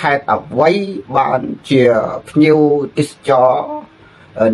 ហេតុអ្វីបានជាភ្ញៀវទេសចរ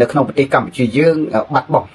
នៅក្នុងប្រទេសកម្ពុជាយើងបាត់បង់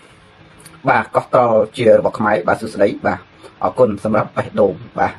បាទកោះត្រល់ជារបស់ខ្មែរបាទសួស្តីបាទអរគុណសម្រាប់បេះដូងបាទ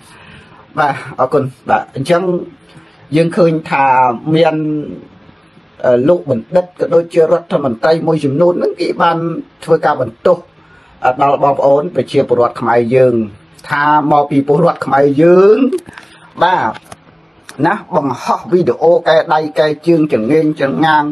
បាទអរគុណបាទអញ្ចឹងយើងឃើញថាមានលោកបណ្ឌិតក៏ដូចជារដ្ឋមន្ត្រីមួយចំនួនហ្នឹងគេបានធ្វើការបន្ទោសដល់បងប្អូនប្រជាពលរដ្ឋខ្មែរយើង ថាមកពីពលរដ្ឋខ្មែរយើងបាទ ណាបង្ហោះវីដេអូកែដៃកែជើងចងេងចងាង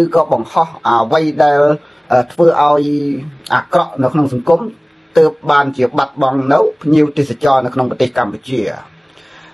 ឬក៏បង្ហោះអ្វីដែលធ្វើឲ្យអាក្រក់នៅក្នុងសង្គមទើបបានជាបាត់បង់នៅភ្ញៀវទេសចរនៅក្នុងប្រទេសកម្ពុជា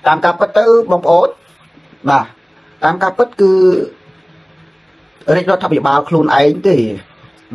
តាមការពិតទៅបងប្អូនបាទតាមការពិតគឺរាជរដ្ឋាភិបាលខ្លួនឯងទេ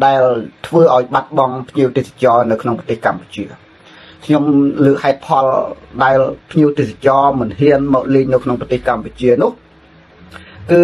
ដែលធ្វើឲ្យបាត់បង់ភ្ញៀវទេសចរនៅក្នុងប្រទេសកម្ពុជា ខ្ញុំលើកហេតុផលដែលភ្ញៀវទេសចរមិនហ៊ានមកលេងនៅក្នុងប្រទេសកម្ពុជានោះគឺ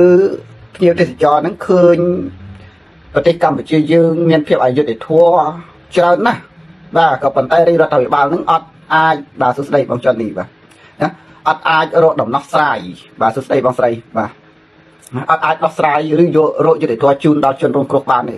ភ្ញៀវទេសចរហ្នឹងឃើញប្រទេសកម្ពុជាយើងមានភាពអយុត្តិធម៌ច្រើនណាស់បាទក៏ប៉ុន្តែរាជរដ្ឋាភិបាលនឹងអត់អាចបាទសួស្ដីបងច័ន្ទនេះបាទណាអត់អាចរកដំណោះស្រាយបាទសួស្ដីបងស្រីបាទអត់អាចដោះស្រាយឬយករកយុត្តិធម៌ជូនដល់ជនរងគ្រោះបានទេ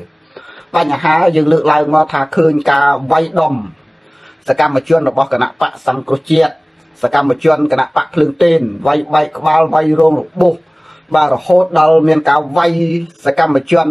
បញ្ហាយើងលើកឡើងមកថាឃើញការវាយដំ សកម្មជនរបស់គណៈបកសង្គ្រោះជាតិសកម្មជនគណៈបកភ្លើងទេនវាយបែកក្បាលវាយរងរបួសបាទរហូតដល់មានការវាយសកម្មជន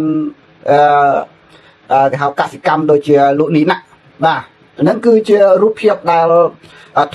អឺគេហៅកសិកម្មដូចជាលោកនីណាបាទហ្នឹងគឺជារូបភាពដែល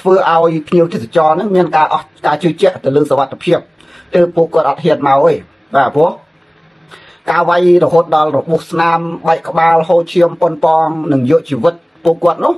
ធ្វើឲ្យភ្ញៀវទេសចរហ្នឹងមានការអស់ការជឿជាក់ទៅលើសវត្ថិភាពទើបពួកគាត់អត់ហ៊ានមកទេបាទព្រោះការវាយរហូតដល់របួសស្នាមបែកក្បាលហូរឈាមប៉ុនប៉ងនិងយកជីវិតពួកគាត់នោះ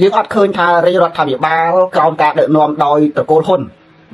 យើងអត់ឃើញថារាជរដ្ឋាភិបាលក្រោមការដឹកនាំដោយត្រកូលហ៊ុន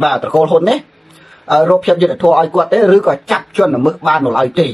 បាទត្រកូលហ៊ុននេះរកភាពយុត្តិធម៌ឲ្យគាត់ទេឬក៏ចាប់ជនល្មើសបាននៅឡើយទេ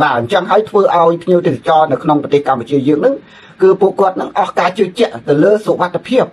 បាទអញ្ចឹងហើយធ្វើឲ្យភ្ញៀវទេសចរនៅក្នុងប្រទេសកម្ពុជាយើងនឹងគឺពួកគាត់នឹងអស់ការជឿជាក់ទៅលើសុវត្ថិភាព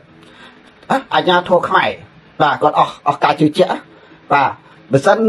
អាជ្ញាធរខ្មែរបាទគាត់អស់អស់ការជឿជាក់បាទបើសិន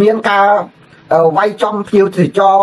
មានការវាយចំភ្ញៀវទេសចរ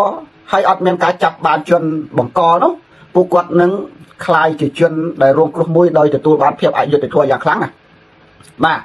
ហើយអត់មានការចាប់បានជនបង្កនោះពួកគាត់នឹង คลายជាជនដែលរងគ្រោះមួយដោយទទួលបានភាពអយុត្តិធម៌យ៉ាងខ្លាំងណាបាទ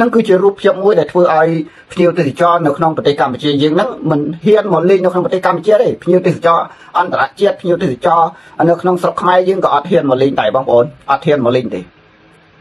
នឹងគឺជារូបភាពមួយដែលធ្វើឲ្យភ្ញៀវទេសចរនៅក្នុងប្រទេសកម្ពុជាយើងហ្នឹងមិនហ៊ានមកលេងនៅក្នុងប្រទេសកម្ពុជាទេភ្ញៀវទេសចរអន្តរជាតិភ្ញៀវទេសចរនៅក្នុងស្រុកខ្មែរយើងក៏អត់ហ៊ានមកលេងដែរបងប្អូនអត់ហ៊ានមកលេងទេ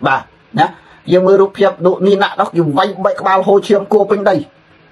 បាទណាយើងមើលរូបភាពដូចនេះណាក់នោះគេវាយបែកក្បាលហូរឈាមគួរពេញដី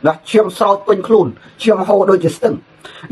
ណាឈាមស្រោចពេញខ្លួនឈាមហូរដូចជាស្ទឹង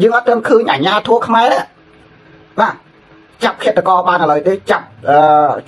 យើងអត់ទាន់ឃើញអាញាធัวខ្មែរទេបាទ ចាប់ឃាតករបានឥឡូវទេចាប់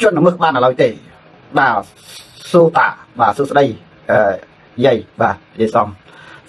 ជនល្មើសបានឥឡូវទេបាទសូតាបាទសួស្ដីអឺយាយបាទយាយសំ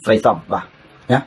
ស្រីសំបាទណា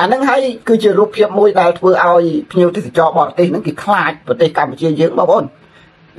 អានឹងហើយគឺជារូបភាពមួយដែលធ្វើឲ្យភ្ញៀវទេសចរបរទេសហ្នឹងគេខ្លាចប្រទេសកម្ពុជាយើងបងប្អូន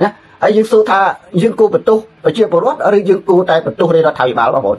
ណាហើយយើងសួរថាយើងគួរបន្ទោសប្រជាពលរដ្ឋឬយើងគួរតែបន្ទោសរាជរដ្ឋាភិបាលបងប្អូន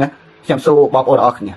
ណាខ្ញុំសួរបងប្អូនអរគ្នា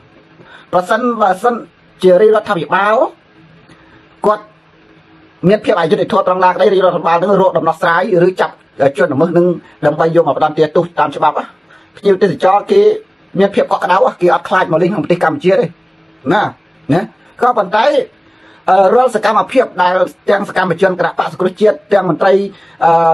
ប្រសិនបើសិនជារាជរដ្ឋាភិបាលគាត់ មានភាពអយុត្តិធម៌ត្រង់ណាក្តីរាជរដ្ឋាភិបាលនឹងរកដំណោះស្រាយឬចាប់ជនល្មើសនឹងដើម្បីយកមកផ្ដន្ទាទោសតាមច្បាប់ភ្ញៀវទេសចរគេមានភាពកក់ក្ដៅគេអត់ខ្លាចមកលេងក្នុងប្រទេសកម្ពុជាទេណាណាក៏ប៉ុន្តែរាល់សកម្មភាពដែលទាំងសកម្មជនគណៈបកសង្គ្រោះជាតិទាំងមន្ត្រី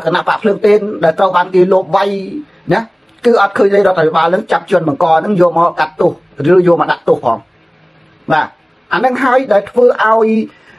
គណៈបកភ្លើងទេនដែលត្រូវបានគេលបវាយណាគឺអត់ឃើញរដ្ឋាភិបាលនឹងចាប់ជនបង្កនឹងយកមកកាត់ទោសឬយកមកដាក់ទោសផងបាទអានឹងហើយដែលធ្វើឲ្យ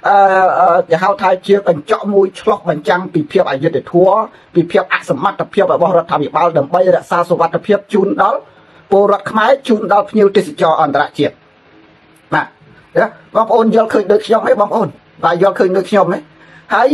អឺគេហៅថាជាកញ្ចក់មួយឆ្លោះបញ្ចាំងពីភាពអយុត្តិធម៌ពីភាពអសមត្ថភាពរបស់រដ្ឋាភិបាលដើម្បីរក្សាសុវត្ថិភាពជូនដល់ពលរដ្ឋខ្មែរជូនដល់ភ្ញៀវទេសចរអន្តរជាតិបាទបងប្អូនយល់ឃើញដូចខ្ញុំទេបងប្អូនបាទយល់ឃើញដូចខ្ញុំទេហើយ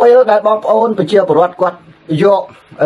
ពេលដែលបងប្អូនប្រជាពលរដ្ឋគាត់យក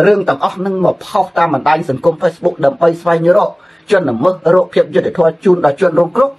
រឿងទាំងអស់នឹងមកផុសតាមបណ្ដាញសង្គម Facebook ដើម្បីស្វែងរកជនល្មើសរកភាពយុត្តិធម៌ជូនដល់ជនរងគ្រោះ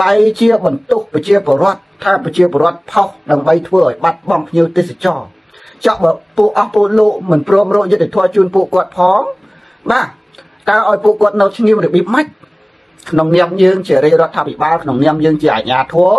បែជាបន្ទុកប្រជាពលរដ្ឋ ថាប្រជាពលរដ្ឋផុសដើម្បីធ្វើឲ្យបាត់បង់ភ្ញៀវទេសចរចាក់បើពួកអស់ពួកលោកមិនព្រមរកយុទ្ធធម៌ជូនពួកគាត់ផងបាទតើឲ្យពួកគាត់នៅស្ងៀមរបៀបម៉េចក្នុងនាមយើងជារាជរដ្ឋាភិបាលក្នុងនាមយើងជាអាជ្ញាធរ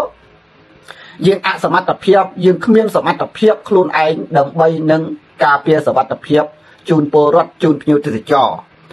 យើងអសមត្ថភាពយើងគ្មានសមត្ថភាពខ្លួនឯងដើម្បីនឹងការពារសវត្ថភាពជូនពលរដ្ឋជូនភ្ញៀវទេសចរ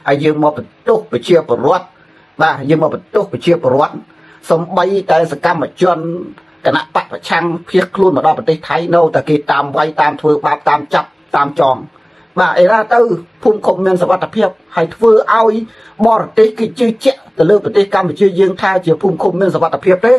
ហើយយើងមកបន្ទោសប្រជាពលរដ្ឋបាទយើងមកបន្ទោសប្រជាពលរដ្ឋសំបីតែសកម្មជន គណៈបកប្រឆាំងភៀសខ្លួនមកដល់ប្រទេសថៃនៅតែគេតាមវាយតាមធ្វើបាបតាមចាប់តាមចងបាទអីណាទៅភូមិឃុំមានសវត្ថភាពហើយធ្វើឲ្យបរទេសគេជឿជាក់ទៅលើប្រទេសកម្ពុជាយើងថាជាភូមិឃុំមានសវត្ថភាពទេ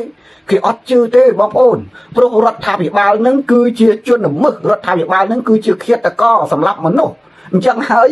គេអត់ជឿទេបងប្អូនព្រោះរដ្ឋាភិបាលនឹងគឺជាជនល្មើសរដ្ឋាភិបាលនឹងគឺជាឃាតករសម្រាប់មនុស្សអញ្ចឹងហើយ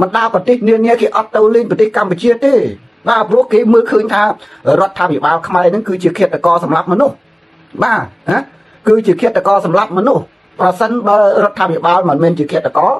បណ្ដាប្រទេសនានាគេអត់ទៅលេងប្រទេសកម្ពុជាទេ បាទព្រោះគេមើលឃើញថារដ្ឋាភិបាលខ្មែរនឹងគឺជាឃាតករសម្រាប់មនុស្សបាទណាគឺជាឃាតករសម្រាប់មនុស្សប្រសិនបើរដ្ឋាភិបាលមិនមែនជាឃាតករ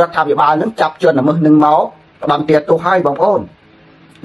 រដ្ឋាភិបាលនឹងចាប់ជនល្មើសនឹងមកផ្ដំទាទោសឲ្យបងប្អូន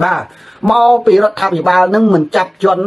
បាទមកពីរដ្ឋាភិបាលនឹងមិនចាប់ជន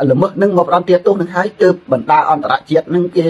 អឺល្មើសនឹងមកផ្ដំទាទោសនឹងឲ្យទើបបណ្ដាអន្តរជាតិនឹងគេ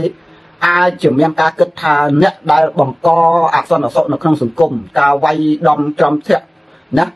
អាចជាមានការគិតថាអ្នកដែលបង្កអសន្នសុខនៅក្នុងសង្គមការវាយដំចំធាក់ណា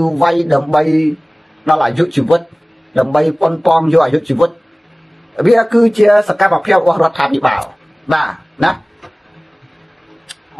ឬវាយដើម្បីដល់អាយុជីវិត ដើម្បីប៉ុនប៉ងយកអាយុជីវិតវាគឺជាសកម្មភាពរបស់រដ្ឋាភិបាលបាទណា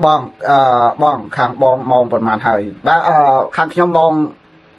បងអឺបងខាងបងម៉ោងប្រហែលហើយបាទអឺខាងខ្ញុំម៉ោង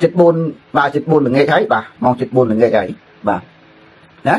74បាទ74ល្ងាចហើយបាទម៉ោង74ល្ងាចហើយបាទណា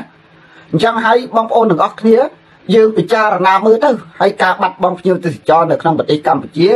អញ្ចឹងហើយបងប្អូនទាំងអស់គ្នា យើងពិចារណាមើលទៅហើយការបាត់បង់ភ្ញៀវទេសចរនៅក្នុងប្រទេសកម្ពុជា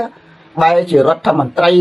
បែរជារដ្ឋមន្ត្រី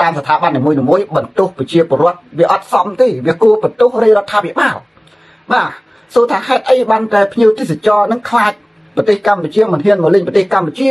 តាមស្ថាប័ននីមួយៗបន្ទោសប្រជាពលរដ្ឋវាអត់សមទេវាគួរបន្ទោសរាជរដ្ឋាភិបាលបាទសួរថាហេតុអីបានតែភ្ញៀវទេសចរនឹងខ្លាចប្រទេសកម្ពុជាមិនហ៊ានមកលេងប្រទេសកម្ពុជា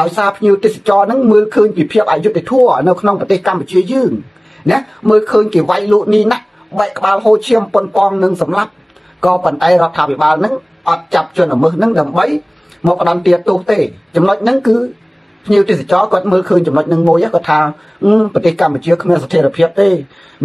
ដោយសារភ្ញៀវទេសចរនឹងមើលឃើញពីភាពអយុត្តិធម៌នៅក្នុងប្រទេសកម្ពុជាយើងណាមើលឃើញគេវាយលក់នេះណាបែកក្បាលហូរឈាមប៉ុនប៉ងនឹងសម្លាប់ក៏ប៉ុន្តែរដ្ឋាភិបាលនឹងអត់ចាប់ជនល្មើសនឹងដើម្បីមកផ្ដន់ទាទោសទេចំណុចហ្នឹងគឺ ភ្ញៀវទេសចរគាត់មើលឃើញចំណុចនឹងមួយគាត់ថាប្រទេសកម្ពុជាគ្មានស្ថិរភាពទេ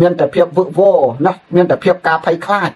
មានតែភាពវឹកវរណាមានតែភាពការភ័យខ្លាច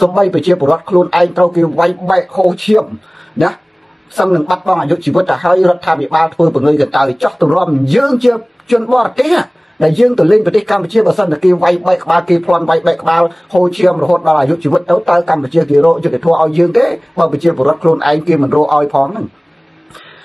សំបីប្រជាពលរដ្ឋខ្លួនឯងត្រូវគេវាយបែកហូរឈាមណាសឹងនឹងបាត់បង់អាយុជីវិតទៅហើយរដ្ឋាភិបាលធ្វើបង្ើយកន្តើយចោះទម្រាំយើងជាជនបរទេសដែលយើងទៅលេងប្រទេសកម្ពុជាបើសិនតែគេវាយបែកក្បាលគេប្លន់វាយបែកក្បាលហូរឈាមរហូតដល់អាយុជីវិតទៅតើកម្ពុជាគេរកយុទ្ធធម៌ឲ្យយើងទេបើប្រជាពលរដ្ឋខ្លួនឯងគេមិនរកឲ្យផងហ្នឹង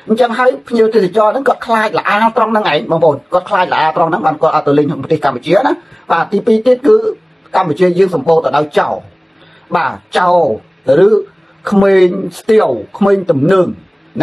អញ្ចឹងហើយភ្ញៀវទេសចរហ្នឹងគាត់ខ្លាចល្អាត្រង់ហ្នឹងឯងបងប្អូនគាត់ខ្លាចល្អាត្រង់ហ្នឹងបានគាត់អត់ទៅលេងក្នុងប្រទេសកម្ពុជាណាបាទទី2ទៀតគឺកម្ពុជាយើងសម្បូរទៅដោយចោលបាទចោលឬក្មេងស្ទាវក្មេងទំនើង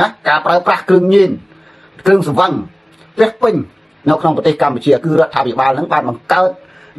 ណាការប្រើប្រាស់គ្រឿងញៀនគ្រឿងសង្វឹងផ្ទះពេញនៅក្នុងប្រទេសកម្ពុជាគឺរដ្ឋាភិបាលនឹងបានបង្កើត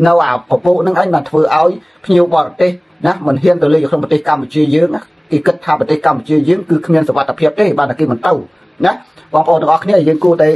នៅអាពពុះនឹងឯងបានធ្វើឲ្យភ្ញៀវបរទេសណាមិនហ៊ានទៅលេងក្នុងប្រទេសកម្ពុជាយើងណាគេគិតថាប្រទេសកម្ពុជាយើងគឺគ្មានសុវត្ថិភាពទេបានតែគេមិនទៅ ណាបងប្អូនទាំងអស់គ្នាយើងគួរតែ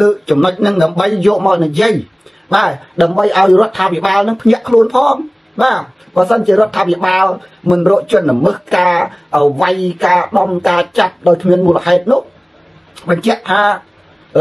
លើកចំណុចហ្នឹងដើម្បីយកមកនិយាយបាទដើម្បីឲ្យរដ្ឋាភិបាលនឹងភ្ញាក់ខ្លួនផងបាទបើសិនជារដ្ឋាភិបាលមិនរកជនល្មើសការវាយការដំការចាប់ដោយគ្មានមូលហេតុនោះបញ្ជាក់ថារ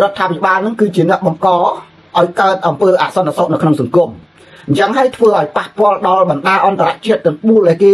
ដ្ឋាភិបាលនឹងគឺជាអ្នកបង្កឲ្យកើតអំពើអសន្តិសុខនៅក្នុងសង្គមអញ្ចឹងហើយធ្វើឲ្យប៉ះពាល់ដល់បណ្ដាអន្តរជាតិទាំងមូលដែលគេ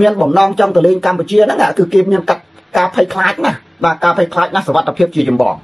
មានបំណងចង់ទៅលេងកម្ពុជាហ្នឹងគឺគេមានកាត់ការភ័យខ្លាចណាស់ បាទការភ័យខ្លាចណាស់សវត្ថភាពជាចម្បង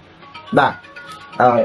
បាទហើយ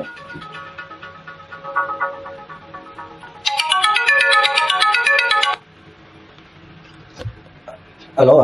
អឡូ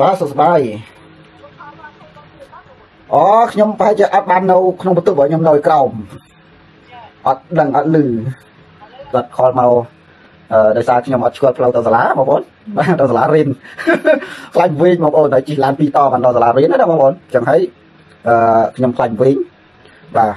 បាទសុខសប្បាយអូខ្ញុំប្រហែលជាអត់បាននៅក្នុងបន្ទប់របស់ខ្ញុំនៅក្រោមអត់ដឹងអត់ឮគាត់ខលមកអឺដោយសារខ្ញុំអត់ឆ្កល់ផ្លូវទៅសាលាបងប្អូន បាទទៅសាលារៀនខ្លាញ់វិញបងប្អូនតែជិះឡានពីរតបានដល់សាលារៀនណាបងប្អូនចឹងហើយអឺខ្ញុំខ្លាញ់វិញបាទ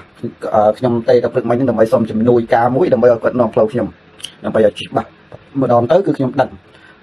ខ្ញុំទេទៅព្រឹកមិញហ្នឹងដើម្បីសុំជំនួយការមួយដើម្បីឲ្យគាត់នាំផ្លូវខ្ញុំដើម្បីឲ្យជិះបាត់ម្ដងទៅគឺខ្ញុំដឹង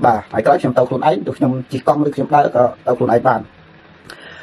បាទហើយក្រោយខ្ញុំទៅខ្លួនឯងទោះខ្ញុំជិះកង់ឬខ្ញុំដើរក៏ទៅខ្លួនឯងបាន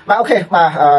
បាទអូខេបាទអឺ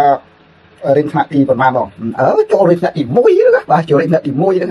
រៀនថ្នាក់ទីប្រហែលបងអឺចូលរៀនថ្នាក់ទី1ហ្នឹងបាទចូលរៀនថ្នាក់ទី1ហ្នឹង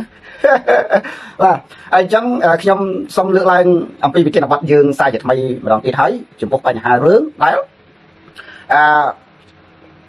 បាទហើយអញ្ចឹងខ្ញុំសូមលើកឡើងអំពីវិធានបတ်យើងសាជាថ្មីម្ដងទៀតហើយចំពោះបញ្ហារឿងដែលអឺ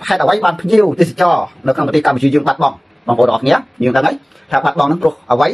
ហេតុអ្វីបានភ្ញៀវទេសចរនៅក្នុងប្រទេសកម្ពុជាយើងបាត់បង់បងប្អូនអរគ្នាយើងដឹងហើយថាបាត់បង់ហ្នឹងព្រោះអ្វី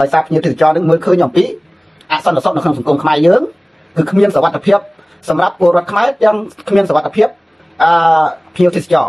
ដោយសារភ្ញៀវទេសចរនឹងមើលឃើញអំពីអសន្តិសុខនៅក្នុងសង្គមខ្មែរយើងគឺគ្មានសវត្ថភាពសម្រាប់ពលរដ្ឋខ្មែរទាំងគ្មានសវត្ថភាពអឺភ្ញៀវទេសចរ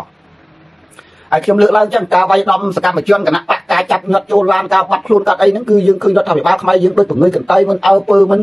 ហើយខ្ញុំលើកឡើងចឹងការវាយដំសកម្មជនគណៈបកការចាប់ញាត់ចូលឡានការបាត់ខ្លួនកាត់អីហ្នឹងគឺយើងឃើញរដ្ឋាភិបាលខ្មែរយើងដូចពង្រឹងកន្តៃមិនអើពើមិន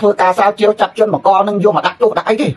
ធ្វើការសាវជាវចាប់ជនមកកនឹងយកមកដាក់ទោសដាក់អីទេ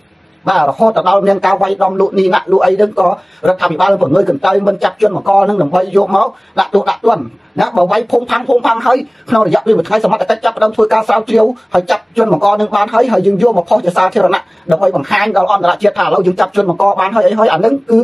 បាទរហូតដល់មានការវាយដំលក់នេះណាក់លក់អីហ្នឹងក៏រដ្ឋាភិបាលពង្រើកន្តើយមិនចាប់ជនមកកហ្នឹងដើម្បីយកមកដាក់ទោសដាក់ទណ្ឌ ណាបើវាយភូមិផាំងភូមិផាំងហើយក្នុងរយៈពេលមួយថ្ងៃសមត្ថកិច្ចចាប់ផ្ដើមធ្វើការស្រាវជ្រាវហើយចាប់ជនបង្កនឹងបានហើយហើយយើងយកមកផុសជាសាធារណៈដើម្បីបង្ហាញដល់អន្តរជាតិថាឥឡូវយើងចាប់ជនបង្កបានហើយអីហើយអានឹងគឺ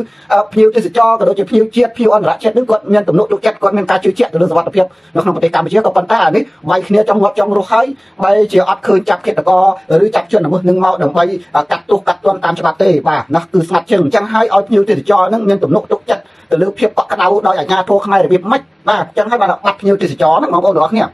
ភ្ញៀវទេសចរក៏ដូចជាភ្ញៀវជាតិភ្ញៀវអន្តរជាតិនឹងគាត់មានទំនុកទុកចិត្តគាត់មានការជឿជាក់ទៅលើសុខភាពនៅក្នុងប្រទេសកម្ពុជាក៏ប៉ុន្តែអានេះវាយគ្នាចង់ងាប់ចង់រស់ហើយបើជាអត់ឃើញចាប់ឃាតករឬចាប់ជនល្មើសនឹងមកដើម្បីកាត់ទោសកាត់ទណ្ឌតាមច្បាប់ទេបាទនោះគឺស្ងាត់ជើងអញ្ចឹងហើយឲ្យភ្ញៀវទេសចរនឹងមានទំនុកទុកចិត្ត ទៅលើភាពកក់ក្ដៅដោយអាជ្ញាធរខ្មែររបៀបម៉េចបាទអញ្ចឹងហើយបានបាត់ភ្ញៀវទេសចរហ្នឹងបងប្អូនទាំងអស់គ្នា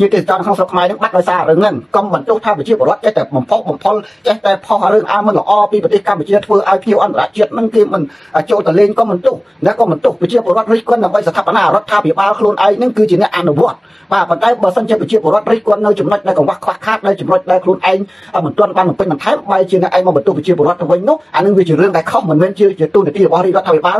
ជាទេសចរក្នុងស្រុកខ្មែរនឹងបាត់ដោយសាររឿងហ្នឹងកុំបន្ទោសថាប្រជាពលរដ្ឋចេះតែបំផុសបំផុលចេះតែផុសរឿងអើមិនល្អពីប្រទេសកម្ពុជាធ្វើឲ្យភ្ញៀវអន្តរជាតិហ្នឹងគេមិនចូលទៅលេងកុំបន្ទោសណាកុំបន្ទោសប្រជាពលរដ្ឋរិះគន់ដើម្បីស្ថាបនារដ្ឋាភិបាលខ្លួនឯងហ្នឹងគឺជាអ្នកអនុវត្តបាទប៉ុន្តែបើសិនជាប្រជាពលរដ្ឋរិះគន់នៅចំណុចដែលកង្វះខ្វះខាតនៅចំណុចដែលខ្លួនឯងមិនទាន់បានបំពេញបន្ថែមបែរជាអ្នកឯងមកបន្ទោសប្រជាពលរដ្ឋទៅវិញនោះអានឹងវាជារឿងដែលខុសមិនមែនជាជាទូនាទីរបស់រដ្ឋាភិបាល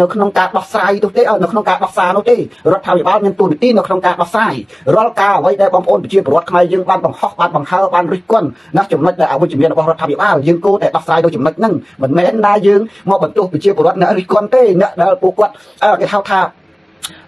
នៅក្នុងការដោះស្រាយនោះទេនៅក្នុងការដោះសារនោះទេរដ្ឋាភិបាលមានទូនាទីនៅក្នុងការដោះស្រាយរាល់ការអ្វីដែលបងប្អូនប្រជាពលរដ្ឋខ្មែរយើងបានបង្ហោះបានបង្ហើបានរិះគន់ណាចំណុចដែលអវិជ្ជមានរបស់រដ្ឋាភិបាលយើងគួរតែដោះស្រាយដោយចំណុចហ្នឹងមិនមែនថាយើងមកបន្ទោសប្រជាពលរដ្ឋអ្នករិះគន់ទេអ្នកដែលពួកគាត់គេហៅថា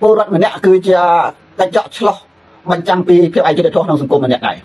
ពលរដ្ឋម្នាក់គឺជាកញ្ចក់ឆ្លោះបញ្ចាំងពីភាពអយុត្តិធម៌ក្នុងសង្គមម្នាក់ដែរ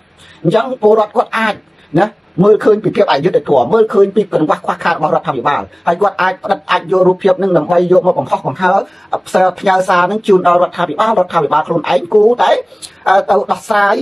អញ្ចឹងពលរដ្ឋគាត់អាចណា មើលឃើញពីភាពអយុត្តិធម៌មើលឃើញពីកង្វះខ្វះខាតរបស់រដ្ឋាភិបាលហើយគាត់អាចផ្តិតអាចយករូបភាពនឹងដើម្បីយកមកបង្ហោះបង្ហើផ្សាយផ្ញើសារនឹងជូនដល់រដ្ឋាភិបាលរដ្ឋាភិបាលខ្លួនឯងគូតែទៅដោះស្រាយ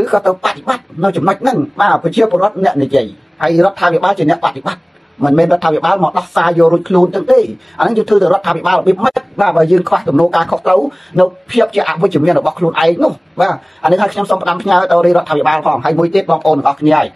ឬក៏ទៅបប្រតិបត្តិនៅចំណុចហ្នឹងបាទប្រជាពលរដ្ឋអ្នកនិយាយហើយរដ្ឋាភិបាលជាអ្នកបប្រតិបត្តិមិនមែនរដ្ឋាភិបាលមកដោះសារយករួចខ្លួនទាំងទេអាហ្នឹងយើងធ្វើទៅរដ្ឋាភិបាលរបៀបម៉េចបាទបើយើងខ្វះទំនោរការខុសត្រូវនៅភាពជាអវិជ្ជមានរបស់ខ្លួនឯងនោះបាទអានេះហើយខ្ញុំសូមផ្ដាំផ្ញើទៅរដ្ឋាភិបាលផងហើយមួយទៀតបងប្អូនទាំងអស់គ្នាហើយ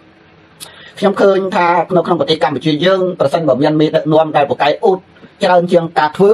ខ្ញុំឃើញថានៅក្នុងប្រទេសកម្ពុជាយើងប្រសិនបើមានមេដឹកនាំដែលប្រកែកអ៊ូតច្រើនជាងការធ្វើ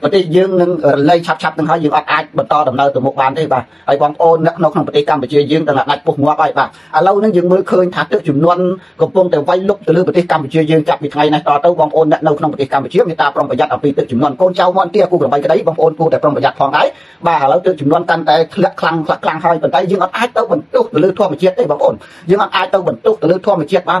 ប្រទេសយើងនឹងរលៃឆាប់ឆាប់នឹងហើយយើងអត់អាចបន្តដំណើរទៅមុខបានទេបាទហើយបងប្អូនអ្នកនៅក្នុងប្រទេសកម្ពុជាយើងទាំងដាច់ពុះងាប់ហើយបាទឥឡូវនេះយើងមើលឃើញថាទឹកចំនួនកំពុងតែវាយលុកទៅលើប្រទេសកម្ពុជាយើងចាប់ពីថ្ងៃនេះតទៅបងប្អូនអ្នកនៅក្នុងប្រទេសកម្ពុជាមានតាប្រុងប្រយ័ត្នអំពីទឹកចំនួនកូនចៅមកទីគូក្របីក្តីបងប្អូនគួរតែប្រុងប្រយ័ត្នផងដែរបាទឥឡូវទឹកចំនួនកាន់តែធ្លាក់ខ្លាំងខ្លាំងហើយប៉ុន្តែយើងអត់អាចទៅបន្ទុះទៅលើធម្មជាតិទេបងប្អូនយើងអត់អាចទៅបន្ទុះទៅលើធម្មជាតិបាន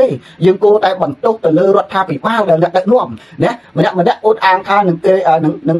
ទេយើងគួរតែបន្ទុះទៅលើរដ្ឋាភិបាលដែលអ្នកដឹកនាំណាម្នាក់ម្នាក់អួតអាងថានឹងគេនឹងនឹង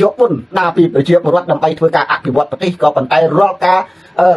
យកពុនដើរពីប្រជាពលរដ្ឋដើម្បីធ្វើការអភិវឌ្ឍប្រទេសក៏ប៉ុន្តែរាល់ការ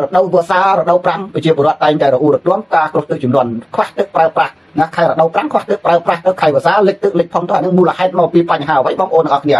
រដូវវស្សារដូវប្រាំងប្រជាពលរដ្ឋតែងតែរអ៊ូរទាំការគ្រោះទឹកចំនួនខ្វះទឹកប្រើប្រាស់ណាខែរដូវប្រាំងខ្វះទឹកប្រើប្រាស់ទៅខែវស្សាលិចទឹកលិចផុងទៅអានឹងមូលហេតុមកពីបញ្ហាអ្វីបងប្អូនទាំងអស់គ្នា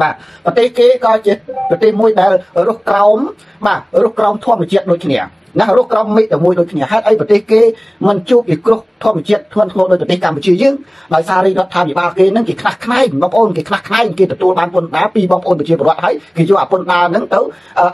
បាទប្រទេសគេក៏ជាប្រទេសមួយដែលរស់ក្រោមបាទរស់ក្រោមធម្មជាតិដូចគ្នា ណារស់ក្រោមមេឃតែមួយដូចគ្នាហេតុអីប្រទេសគេមិនជួបពីគ្រោះធម្មជាតិធ្ងន់ធ្ងរដោយប្រទេសកម្ពុជាយើងដោយសាររដ្ឋាភិបាលគេនឹងគេខ្នះខ្នែងបងប្អូនគេខ្នះខ្នែងគេទទួលបានពន្ធដារពីបងប្អូនប្រជាពលរដ្ឋហើយគេយកអាពន្ធដារហ្នឹងទៅ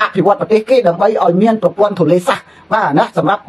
អភិវឌ្ឍប្រទេសគេដើម្បីឲ្យមានប្រព័ន្ធធូលេសាស្ត្របាទណាសម្រាប់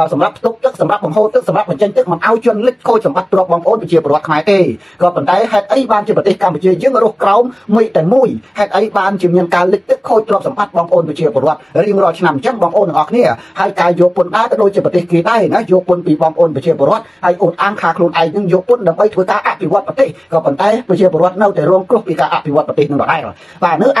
សម្រាប់ផ្ទុកទឹកសម្រាប់បង្ហូរទឹកសម្រាប់បញ្ចេញទឹកមិនឲ្យជន់លិចខូចសម្បត្តិទ្រព្យបងប្អូនប្រជាពលរដ្ឋខ្មែរទេក៏ប៉ុន្តែហេតុអីបានជាប្រទេសកម្ពុជាយើងរស់ក្រោមមួយតែមួយហេតុអីបានជាមានការលិចទឹកខូចទ្រព្យសម្បត្តិបងប្អូនប្រជាពលរដ្ឋរៀងរាល់ឆ្នាំអញ្ចឹងបងប្អូនទាំងអស់គ្នាហើយការយកពន្ធដារក៏ដូចជាប្រទេសគេដែរណាយកពន្ធពីបងប្អូនប្រជាពលរដ្ឋហើយអូនអាងខាខ្លួនឯងនឹងយកពន្ធដើម្បីធ្វើការអភិវឌ្ឍប្រទេសក៏ប៉ុន្តែប្រជាពលរដ្ឋនៅតែរងគ្រោះពីការអភិវឌ្ឍប្រទេសនឹងដដែលបាទនៅអ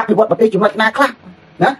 ភិវឌ្ឍប្រទេសចំណុចណាខ្លះណា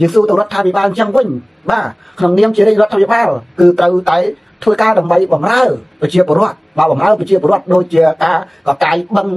យើងសួរទៅរដ្ឋាភិបាលអញ្ចឹងវិញបាទក្នុងនាមជារដ្ឋាភិបាលគឺត្រូវតែធ្វើការដើម្បីបំរើប្រជាពលរដ្ឋបើបំរើប្រជាពលរដ្ឋដូចជាការកកាយបឹង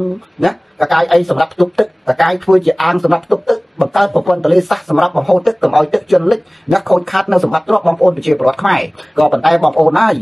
ណា កកាយអីសម្រាប់ផ្ទុកទឹកកកាយធ្វើជាអាងសម្រាប់ផ្ទុកទឹកបង្កើតប្រព័ន្ធទន្លេសាស្ត្រសម្រាប់បង្ហូរទឹកកុំឲ្យទឹកជន់លិចណាខូចខាតនៅសម្បត្តិទ្រព្យបងប្អូនប្រជាពលរដ្ឋខ្មែរក៏ប៉ុន្តែបងប្អូនហើយ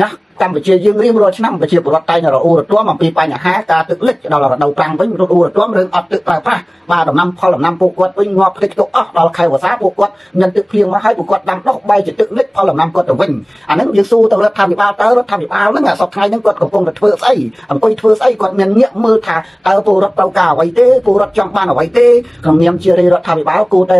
ណា កម្ពុជាយើងរៀងរាល់ឆ្នាំប្រជាពលរដ្ឋតែងរអ៊ូរទាំអំពីបញ្ហាការទឹកលិចដល់រដូវប្រាំងវិញរអ៊ូរទាំរឿងអត់ទឹកប្រើប្រាស់បាទដំណាំផលដំណាំពួកគាត់វិញងាប់ទឹកទុកអស់ដល់ខែវស្សាពួកគាត់មានទឹកភ្លៀងមកហើយពួកគាត់ដាំដុះបែរជាទឹកលិចផលដំណាំគាត់ទៅវិញអាហ្នឹងយើងសួរទៅរដ្ឋាភិបាលតើរដ្ឋាភិបាលហ្នឹងអាសពថ្ងៃហ្នឹងគាត់កំពុងតែធ្វើស្អីអង្គុយធ្វើស្អីគាត់មានងាកមើលថាតើពលរដ្ឋត្រូវការអ្វីទេពលរដ្ឋចង់បានអ្វីទេក្នុងនាមជារដ្ឋាភិបាលគួរតែ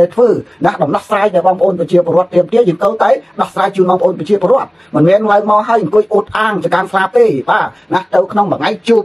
ធ្វើណាដំណោះស្រាយដល់បងប្អូនប្រជាពលរដ្ឋទៀមទាយើងទៅតែដោះស្រាយជូនបងប្អូនប្រជាពលរដ្ឋមិនមែនឡើងមកហើយអង្គុយអួតអាងចការស្លាប់ទេបាទណាទៅក្នុងមួយថ្ងៃជួប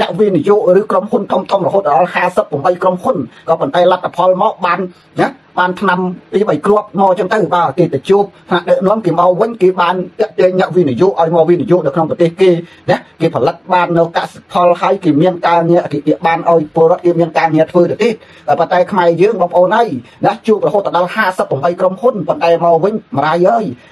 អ្នកវិនិយោគឬក្រុមហ៊ុនធំធំរហូតដល់58ក្រុមហ៊ុនក៏ប៉ុន្តែលទ្ធផលមកបានណា បានឆ្នាំពី3គ្រាប់មកចឹងទៅបាទគេទៅជួបថ្នាក់ដឹកនាំគេមកវិញគេបានតាក់ទាញអ្នកវិនិយោគឲ្យមកវិនិយោគនៅក្នុងប្រទេសគេណាគេផលិតបាននៅកសិផលហើយគេមានការងារគេបានឲ្យពលរដ្ឋគេមានការងារធ្វើទៅទៀតប៉ុន្តែខ្មែរយើងបងប្អូនហើយណាជួបរហូតដល់58ក្រុមហ៊ុនប៉ុន្តែមកវិញមរាយអើយ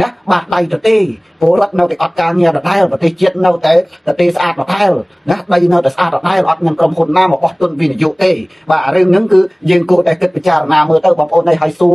ណាបាត់ដៃទៅទេពលរដ្ឋនៅតែអត់ការងារដដែលប្រទេសជាតិនៅតែប្រទេសស្អាតដដែលណាដីនៅតែស្អាតដដែលអត់មានក្រុមហ៊ុនណាមកបោះទុនវិនិយោគទេបាទរឿងហ្នឹងគឺយើងគួរតែគិតពិចារណាមើលទៅបងប្អូនឲ្យហើយស៊ូ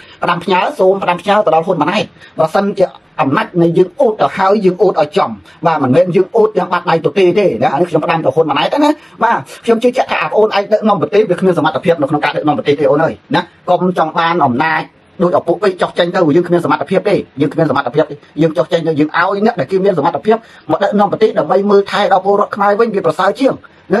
ផ្ដាំផ្ញើសូមផ្ដាំផ្ញើទៅដល់ហ៊ុនម៉ាណែតបើសិនជាអំណាចនៃយើងអួតទៅហើយយើងអួតឲ្យចំបាទមិនមែនយើងអួតទាំងបាត់ដៃទៅទេទេណាអានេះខ្ញុំផ្ដាំទៅហ៊ុនម៉ាណែតណាបាទខ្ញុំជឿជាក់ថាអាប្អូនអាចដឹកនាំប្រទេសវាគ្មានសមត្ថភាពនៅក្នុងការដឹកនាំប្រទេសទេអូនអើយណាកុំចង់បានអំណាចដូចឪពុកវិញចោះចេញទៅយើងគ្មានសមត្ថភាពទេយើងគ្មានសមត្ថភាពទេយើងចោះចេញទៅយើងឲ្យអ្នកដែលគេមានសមត្ថភាពមកដឹកនាំប្រទេសដើម្បីមើលថែដល់ពលរដ្ឋខ្មែរវិញវាប្រសើរជាងណា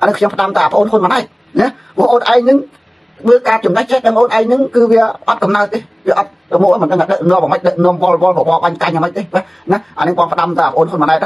អានេះខ្ញុំផ្ដាំទៅអាប្អូនហ៊ុនម៉ាណែតណាបងអូនឯងនឹង មើលការចំណេះចេះដឹងអូនឯងហ្នឹងគឺវាអត់កំណើតទេវាអត់ទៅមកមិនដឹងថាដឹកនាំអ្ហ្មិចដឹកនាំវល់វល់បបបាញ់កាញ់អ្ហ្មិចទេណាអានេះបងផ្ដាំទៅអូនហ៊ុនម៉ាណែត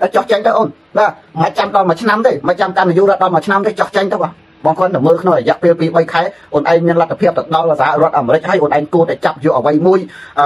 តែចោះចេញទៅអូនបាទមិនចាំដល់មួយឆ្នាំទេមិនចាំតាមនយោបាយដល់មួយឆ្នាំទេចោះចេញទៅបាទបងគាត់ទៅមើលក្នុងរយៈពេល2 3ខែអូនឯងមានលទ្ធភាពទៅដល់សហរដ្ឋអាមេរិកហើយអូនឯងគួរតែចាប់យកអ្វីមួយ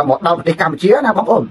មកដល់ប្រទេសកម្ពុជាណាបងប្អូន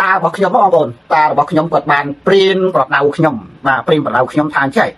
តារបស់ខ្ញុំបងប្អូនតារបស់ខ្ញុំគាត់បានព្រៀនប្រដៅខ្ញុំបាទព្រៀនប្រដៅខ្ញុំថាអញ្ចឹង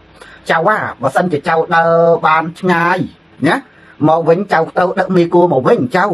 ចៅว่าបើសិនជាចៅដើរបានឆ្ងាយ ណាមកវិញចៅទៅដឹកមីគូមកវិញចៅ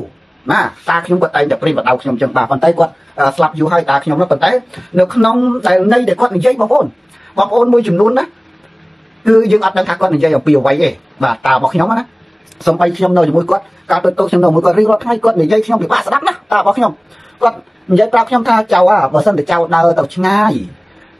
ណាតាខ្ញុំគាត់តែងតែព្រៀនប្រដៅខ្ញុំចឹងបាទប៉ុន្តែគាត់ស្លាប់យូរហើយតាខ្ញុំនោះប៉ុន្តែនៅក្នុងដែលនៃដែលគាត់និយាយបងប្អូនបងប្អូនមួយចំនួនណាគឺយើងអត់ដឹងថាគាត់និយាយអំពីអ្វីទេបាទតារបស់ខ្ញុំណាសំបីខ្ញុំនៅជាមួយគាត់ការទៅទៅខ្ញុំនៅជាមួយគាត់រៀងរាល់ថ្ងៃគាត់និយាយខ្ញុំពិបាកស្ដាប់ណាតារបស់ខ្ញុំគាត់និយាយប្រាប់ខ្ញុំថាចៅអាបើសិនតែចៅដើរទៅឆ្ងាយ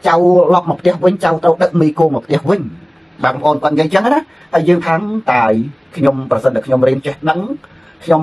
ចៅឡប់មកផ្ទះវិញចៅត្រូវដឹកមីគោមកផ្ទះវិញ បងប្អូនគាត់និយាយចឹងណាហើយយើងខាងតាយខ្ញុំប្រសិនតែខ្ញុំរៀនចេះដឹងខ្ញុំ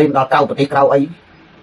រៀនដល់កៅប្រទេសក្រៅអី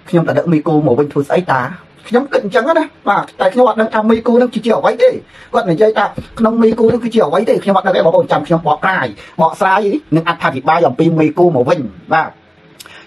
ខ្ញុំតែដឹកមីគោមកវិញធ្វើស្អីតាខ្ញុំគិតអញ្ចឹងណាបាទតែខ្ញុំអត់ដឹងថាមីគូនឹងជាអ្វីទេគាត់និយាយថាក្នុងមីគូនឹងគឺជាអ្វីទេខ្ញុំអត់ដឹងទេបងប្អូនចាំខ្ញុំបកក្រាយបកស្រាយនឹងអត្ថាធិប្បាយអំពីមីគូមកវិញបាទ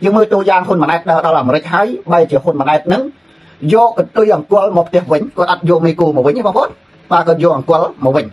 យើងមើលតួយ៉ាងហ៊ុនម៉ាណែតដើរដល់អាមេរិកហើយបែរជាហ៊ុនម៉ាណែតនឹងយកកន្ទុយអង្គលមកផ្ទះវិញគាត់អត់យកមីគូមកវិញទេបងប្អូនបាទគាត់យកអង្គលមកវិញ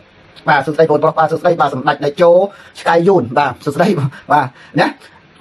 បាទសួស្តីបងប្រុសបាទសួស្តីបាទសម្ដេចតេជោឆ្កែយូនបាទសួស្តីបាទណា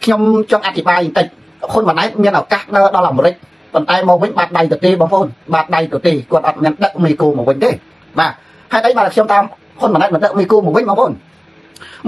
ខ្ញុំចង់អធិប្បាយបន្តិចហ៊ុនម៉ាណែតមានឱកាសដើរដល់អាមេរិកប៉ុន្តែមកវិញបាត់ដៃទៅទេបងប្អូនបាត់ដៃទៅទេគាត់អត់មានដឹកមីគូមកវិញទេបាទហេតុអីបាទខ្ញុំតាមហ៊ុនម៉ាណែតមិនដឹកមីគូមកវិញបងប្អូន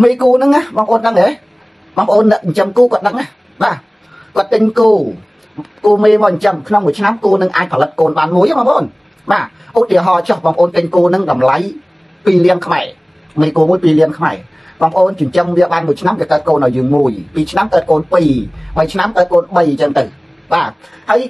មីគូហ្នឹងណាបងប្អូនដឹងទេបងប្អូនដឹកចិញ្ចឹមគូគាត់ដឹងណាបាទគាត់ទិញគូគូមេមកចិញ្ចឹមក្នុងមួយឆ្នាំគូនឹងអាចផលិតកូនបានមួយបងប្អូនបាទឧទាហរណ៍ចុះបងប្អូនទិញគូនឹងតម្លៃ 2លានខ្មែរមីគូមួយ2លានខ្មែរបងប្អូនចិញ្ចឹមវាបានមួយឆ្នាំគេកើតកូនឲ្យយើងមួយ2ឆ្នាំកើតកូន2 3ឆ្នាំកើតកូន3អញ្ចឹងទៅបាទហើយ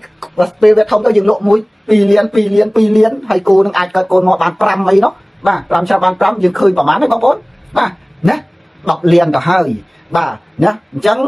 ពេលវាធំទៅយើងលក់មួយ2លាន2លាន2លានហើយគោនឹងអាចកើតកូនមកបាន5អីនោះបាទ5ឆ្នាំបាន5យើងឃើញប្រហែលទេបងប្អូនបាទណា10លានទៅហើយបាទណាអញ្ចឹង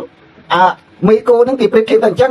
អាមីគោនឹងគេប្រៀបធៀបទៅអញ្ចឹង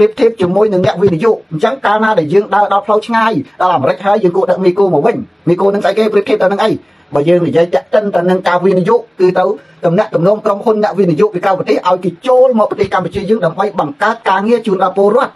ប្រៀបធៀបជាមួយនឹងអ្នកវិនិយោគអញ្ចឹងកាលណាដែលយើងដើរដល់ផ្លូវឆ្ងាយដល់អាមេរិកហើយយើងគួរដឹកមីគោមកវិញមីគោនឹងស្អីគេប្រៀបធៀបទៅនឹងអីបើយើងនិយាយតាក់ទិនទៅនឹងការវិនិយោគគឺទៅតំណាក់តំណងក្រុមហ៊ុនអ្នកវិនិយោគពីក្រៅប្រទេសឲ្យគេចូលមកប្រទេសកម្ពុជាយើងដើម្បីបង្កើតការងារជូនដល់ពលរដ្ឋ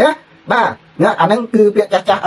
ណាបាទណាអាហ្នឹងគឺពាក្យចាស់ចាស់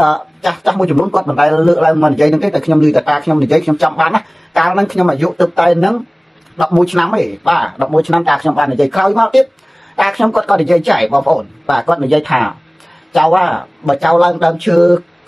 ចាស់ចាស់មួយចំនួនគាត់មិនដែលលើកឡើងមកនិយាយហ្នឹងទេតែខ្ញុំឮតែតាខ្ញុំនិយាយខ្ញុំចាំបានណាកាលហ្នឹងខ្ញុំអាយុទឹកតែហ្នឹង11ឆ្នាំទេបាទ11ឆ្នាំតាខ្ញុំបាននិយាយក្រោយមកទៀត តាខ្ញុំគាត់ក៏និយាយចែកបងប្អូនបាទគាត់និយាយថាចៅថាបើចៅឡើងដើមឈើ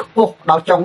ខ្ពស់ដល់ចុង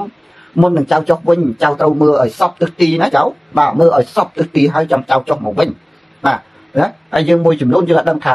មុននឹងចៅចុះវិញចៅត្រូវមើលឲ្យសពទិសទីណាចៅបាទមើលឲ្យសពទិសទីហើយចាំចៅចុះមកវិញបាទណាហើយយើងមួយចំនួនយើងអត់ដឹងថា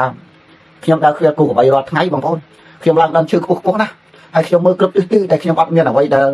ខ្ញុំដើរឃ្លាគូកបៃរាល់ថ្ងៃបងប្អូនខ្ញុំឡើងដើមឈើខ្ពស់ខ្ពស់ណាហើយខ្ញុំមើលគ្រប់ទិសទីតែខ្ញុំអត់មានអ្វីដែល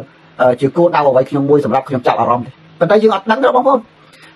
ជាគោលដៅអ្វីខ្ញុំមួយសម្រាប់ខ្ញុំចាប់អារម្មណ៍ទេប៉ុន្តែយើងអត់ដឹងទេបងប្អូន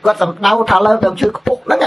គាត់សំដៅថាឡើងដើមឈើខ្ពស់ហ្នឹង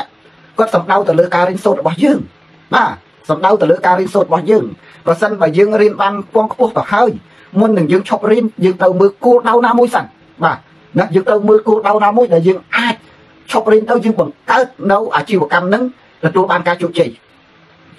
គាត់សំដៅទៅលើការរៀនសូត្ររបស់យើង បាទសំដៅទៅលើការរៀនសូត្ររបស់យើងប្រសិនបើយើងរៀនបានពងខ្ពស់ទៅហើយមុននឹងយើងឈប់រៀនយើងត្រូវមើលគោលដៅណាមួយសិនបាទណាយើងត្រូវមើលគោលដៅណាមួយដែលយើងអាចឈប់រៀនទៅយើងបង្កើតនៅអាជីវកម្មនឹងទទួលបានការជោគជ័យ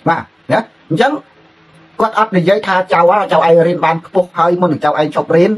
បាទណាអញ្ចឹងគាត់អត់និយាយថាចៅចៅឯងរៀនបានខ្ពស់ហើយមុននឹងចៅឯងឈប់រៀន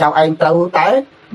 ចៅឯងត្រូវតែ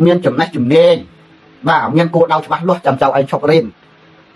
មានចំណេះជំនាញបាទមានគោលដៅច្បាស់លាស់ចាំចៅឯងឈប់រៀន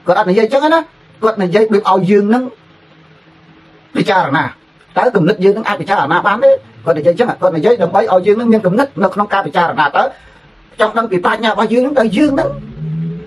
គាត់អត់និយាយអញ្ចឹងណាគាត់និយាយដូចឲ្យយើងនឹង ពិចារណាតើគំនិតយើងនឹងអាចពិចារណាបានទេគាត់និយាយចឹងគាត់និយាយដើម្បីឲ្យយើងនឹងមានគំនិតនៅក្នុងការពិចារណាតើចង់ដឹងពីប្រាជ្ញារបស់យើងនឹងតើយើងនឹង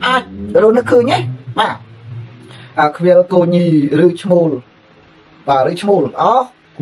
អាចរស់នឹកឃើញទេបាទអាខ្វៀលគោញីឬឈ្មោលបាទឬឈ្មោលអូ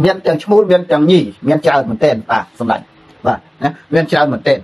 មានទាំងឈ្មោលមានទាំងញីមានច្រើនមែនទែនបាទសម្ដេចបាទណាមានច្រើនមែនទែន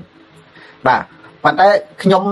បាទប៉ុន្តែខ្ញុំ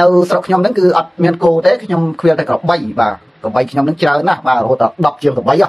នៅស្រុកខ្ញុំហ្នឹងគឺអត់មានគោទេខ្ញុំខ្វៀលតែក្របីបាទក្របីខ្ញុំហ្នឹងច្រើនណាស់បាទរហូតដល់10ជាងក្របីហ៎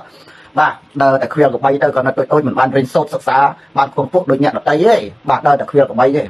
បាទដើរតែខ្វៀលក្របីទៅក៏នៅតូចតូចមិនបានរៀនសូត្រសិក្សាបានគង់ពុកដូចអ្នកដតីទេបាទដើរតែខ្វៀលក្របីទេ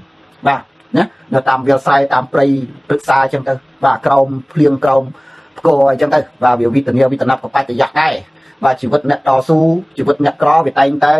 បាទណានៅតាមវាលស្រែតាមព្រៃព្រឹក្សាអញ្ចឹងទៅបាទក្រោមភ្លៀងក្រោមផ្គរអញ្ចឹងទៅបាទវាវិទ្យាវិទ្យាបច្ចយៈដែរបាទជីវិតអ្នកតស៊ូជីវិតអ្នកក្រវាតែងតែ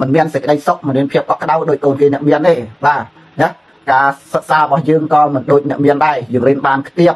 មិនមានសេចក្តីសុខមិនមានភាពកក់ក្ដៅដូចកូនគេអ្នកមានទេបាទណាការសិក្សារបស់យើងក៏មិនដូចអ្នកមានដែរយើងរៀនបានខ្ទាប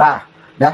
បាទណា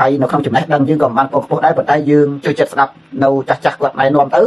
ហើយនៅក្នុងចំណេះដឹងយើងក៏មិនបានពងខ្ពស់ដែរប៉ុន្តែយើងជួយចិត្តស្ដាប់នៅចាស់ចាស់គាត់ណែនាំទៅ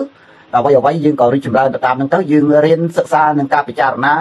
អ្វីអ្វីយើងក៏រីកចម្រើនទៅតាមនឹងទៅយើងរៀនសិក្សានឹងការពិចារណា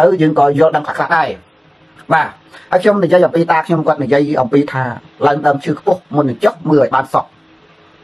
ទៅយើងក៏យល់ដឹងខ្លះខ្លះដែរបាទហើយខ្ញុំនិយាយអំពីតាខ្ញុំគាត់និយាយអំពីថាឡើងដើមឈឺខ្ពស់មុននឹងចុះមើលឲ្យបានសក់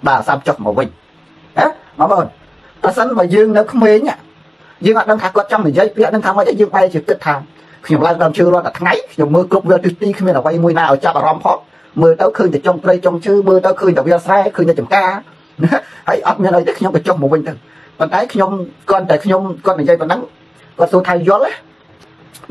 បាទសាប់ចុះមកវិញហ៎បងប្អូនបើសិនបើយើងនៅក្មេងយើងអត់ដឹងថាគាត់ចង់និយាយពាក្យនឹងថាម៉េចយើងបែរជាគិតថាខ្ញុំឡើងដើមឈើរាល់តែថ្ងៃខ្ញុំមើលគ្រប់វាលទិសទីគ្មានអ្វីមួយណាឲ្យចាប់អារម្មណ៍ផង មើលទៅឃើញតែចុងព្រៃចុងឈើមើលទៅឃើញតែវាលស្រែឃើញតែចំការហើយអត់មានអីទេខ្ញុំក៏ចុះមកវិញទៅប៉ុន្តែខ្ញុំគាត់តែខ្ញុំគាត់និយាយប៉ុណ្ណឹងគាត់សួរថាយល់ទេ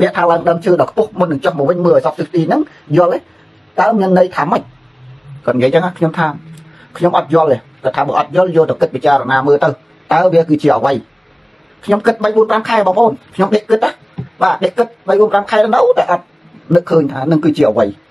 វាថាឡើងដើមឈើដល់ខ្ពស់មុននឹងចុះមកវិញមើលឲ្យសពទិសទីហ្នឹងយល់ទេតើមានន័យថាម៉េចគាត់និយាយចឹងខ្ញុំថាខ្ញុំអត់យល់ទេគាត់ថាបើអត់យល់យកទៅគិតពិចារណាមើលទៅតើវាគឺជាអ្វីខ្ញុំគិត3 4 5ខែបងប្អូនខ្ញុំដេកគិតណាបាទដេកគិត3 4 5ខែទៅតែអត់នឹកឃើញថានឹងគឺជាអ្វីបាទណា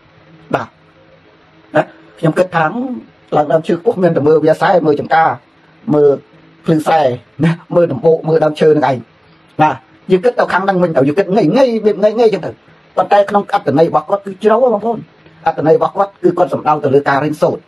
ខ្ញុំគិតថាឡើងដើមឈើខ្ពស់មានតែមើលវាខ្សែមើលចំការមើលភ្លឺខ្សែណាមើលដំបូកមើលដើមឈើនឹងឯងបាទយើងគិតទៅខាងហ្នឹងវិញទៅយើងគិតងាយងាយវាងាយងាយចឹងទៅប៉ុន្តែក្នុងអត្តន័យរបស់គាត់គឺជ្រៅបងប្អូនអត្តន័យរបស់គាត់គឺគាត់សំដៅទៅលើការរៀនសូត្រ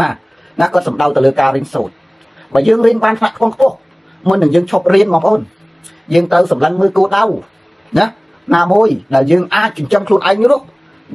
បាទណាគាត់សំដៅទៅលើការរៀនសូត្របើយើងរៀនបានថ្នាក់ខ្ពង់ខ្ពស់មុននឹងយើងឈប់រៀនបងប្អូនយើងត្រូវសម្លឹងមើលគោលដៅណាណាមួយដែលយើងអាចចិញ្ចឹមខ្លួនឯងរស់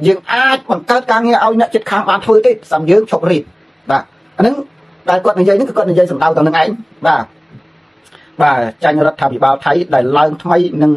យើងអាចបង្កើតការងារឲ្យអ្នកចិត្តខាងបានធ្វើទេសំយើងឈប់រៀនបាទអាហ្នឹងដែលគាត់និយាយហ្នឹងគឺគាត់និយាយសម្ដៅទៅនឹងឯងបាទបាទចាញ់រដ្ឋាភិបាលថៃដែលឡើងថ្មីនឹង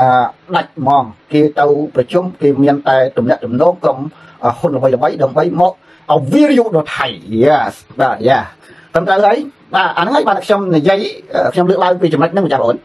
អឺដាច់ហ្មងគេទៅប្រជុំគេមានតែទំនាក់ទំនងក្រុមហ៊ុនអ្វីអ្វីដើម្បីមកឲ្យវារយុដល់ថៃ yes បាទយ៉ាត្រឹមត្រូវហើយបាទអាហ្នឹងហើយបាទខ្ញុំនិយាយខ្ញុំលើកឡើងពីចំណុចហ្នឹងចាបងអូន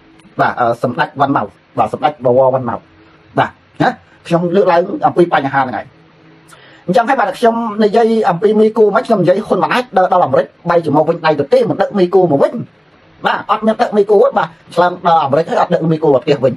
បាទសម្ដេចវ៉ាន់ម៉ៅបាទសម្ដេចបវរវ៉ាន់ម៉ៅបាទណា ខ្ញុំលើកឡើងអំពីបញ្ហាហ្នឹងហើយអញ្ចឹងហើយបាទខ្ញុំនិយាយអំពីមីគូមកខ្ញុំនិយាយហ៊ុនម៉ាណែតដល់អាមេរិកបែរជាមកវិញដៃទៅទេមិនដឹកមីគូមកវិញបាទអត់មានដឹកមីគូបាទឆ្លងដល់អាមេរិកហើយអត់ដឹកមីគូមកផ្ទះវិញ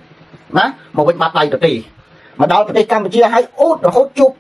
ណាមកវិញបាត់ដៃទៅទេមកដល់ប្រទេសកម្ពុជាហើយអូតរហូតជួប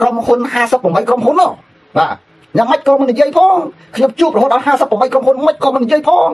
ក្រុមហ៊ុន58ក្រុមហ៊ុននោះបាទយ៉ាងម៉េចក៏មិននិយាយផងខ្ញុំជួបរហូតដល់58ក្រុមហ៊ុនមិនក៏មិននិយាយផង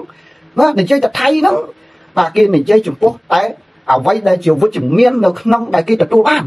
ណានិយាយតែថៃហ្នឹងបាទគេនិយាយចំពោះតែ អ្វីដែលជាវិជ្ជមាននៅក្នុងដែលគេទទួលបាន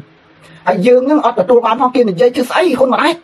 ហើយយើងនឹងអត់ទទួលបានផងគេនិយាយជឿស្អីហ៊ុនម៉ាណែត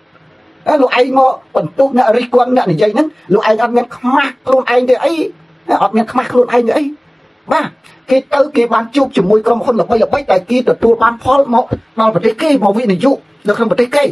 លោកឯងមកបន្ទុះអ្នករិះគន់អ្នកនិយាយហ្នឹងលោកឯងអត់មានខ្មាស់ខ្លួនឯងទេអីអត់មានខ្មាស់ខ្លួនឯងទេអីបាទគេទៅគេបានជួបជាមួយក្រុមហ៊ុនល្បីល្បីតែគេទទួលបានផលមកដល់ប្រទេសគេមកវិនិយោគនៅក្នុងប្រទេសគេ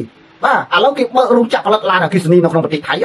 បាទឥឡូវគេបើករោងចក្រផលិតឡានអគ្គិសនីនៅក្នុងប្រទេសថៃ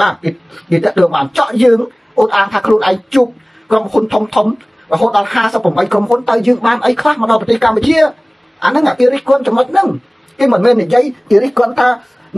បាទគេគេទៅបានចော့យើងអូនអាងថាខ្លួនឯងជួបក្រុមហ៊ុនធំធំ រហូតដល់58ក្រុមហ៊ុនតើយើងបានអីខ្លះមកដល់ប្រទេសកម្ពុជាអាហ្នឹងគេរិះគន់ចំណុចហ្នឹងគេមិនមែននិយាយគេរិះគន់ថា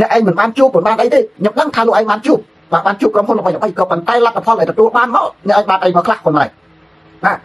អ្នកឯងមិនបានជួបមិនបានអីទេខ្ញុំដឹងថាលោកឯងបានជួបបាទបានជួបក្រុមហ៊ុនរបស់ខ្ញុំអីក៏ប៉ុន្តែលទ្ធផលដែលទទួលបានមកអ្នកឯងបានអីមកខ្លះគាត់មិនបាទ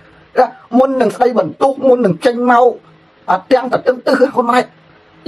មុននឹងស្ដីបន្ទុកមុននឹងចេញមកអត់ទាំងតឹងទឹះគាត់មិន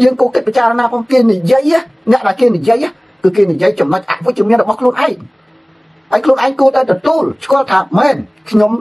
យើងគួរគិតពិចារណាផងគេនិយាយអ្នកដែលគេនិយាយគឺគេនិយាយចំណុចអវិជ្ជមានរបស់ខ្លួនឯងហើយខ្លួនឯងគួរតែទទួលស្គាល់ថាមែនខ្ញុំ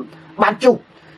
បានជួប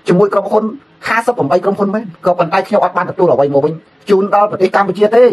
ជាមួយក្រុមហ៊ុន58ក្រុមហ៊ុនមែនក៏ប៉ុន្តែខ្ញុំអត់បានទទួលអ្វីមកវិញជូនដល់ប្រទេសកម្ពុជាទេ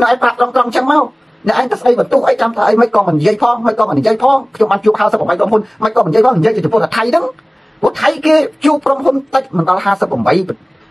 អ្នកឯងប្រាប់ត្រង់ត្រង់ចឹងមកអ្នកឯងទៅស្ដីបន្ទោសអីចាំថាអីមិនក៏មិននិយាយផងមិនក៏មិននិយាយផងខ្ញុំបានជួប58ក្រុមហ៊ុនមិនក៏មិននិយាយផងនិយាយទៅចំពោះថាថៃហ្នឹងព្រោះថៃគេជួបក្រុមហ៊ុនតិចមិនដល់58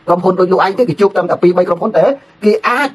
ក្រុមហ៊ុនដូចលោកឯងទេគេជួបតាមតែ2 3ក្រុមហ៊ុនតែគេអាច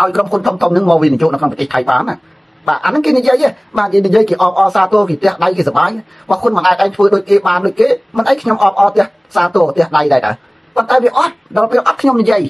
ឲ្យក្រុមហ៊ុនធំធំហ្នឹងមកវិនិយោគនៅក្នុងប្រទេសថៃបានណា បាទអាហ្នឹងគេនិយាយបាទគេនិយាយគេអបអរសាទរគេផ្ទះដៃគេសបាយបើគុណមិនអាចឯងធ្វើដូចគេបានដូចគេមិនអីខ្ញុំអបអរផ្ទះសាទរផ្ទះដៃដែរតើប៉ុន្តែវាអត់ដល់ពេលអត់ខ្ញុំនិយាយ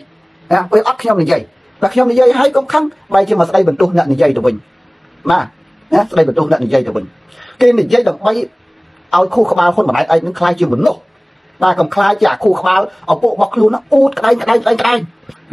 ណាពេលអត់ខ្ញុំនិយាយតែខ្ញុំនិយាយឲ្យកុំខឹងបែរជាមកស្ដីបន្ទោសអ្នកនិយាយទៅវិញបាទណាស្ដីបន្ទោសអ្នកនិយាយទៅវិញគេនិយាយដើម្បីឲ្យខួរក្បាលហ៊ុនម៉ាណែតឯងនឹងខ្លាយជាមនុស្សបាទកំខ្លាចជាអាគូក្បាលឪពុករបស់ខ្លួនអ៊ូតក្តែងក្តែងក្តែងក្តែង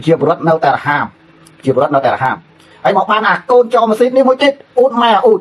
ជាបរដ្ឋនៅតែរហាមជាបរដ្ឋនៅតែរហាម ហើយមកបានអាកូនចោម៉ាស៊ីននេះមួយទៀតអ៊ូតម៉ែអ៊ូត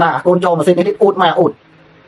ណាអាកូនចោម៉ាស៊ីននេះទៀតអ៊ូតម៉ែអ៊ូត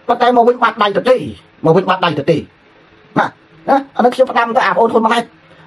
ប៉ុន្តែមកវិញបាត់ដៃទៅទេមកវិញបាត់ដៃទៅទេណាណាអានេះខ្ញុំផ្ដាំទៅអាប្អូនហ៊ុនម៉ាណែត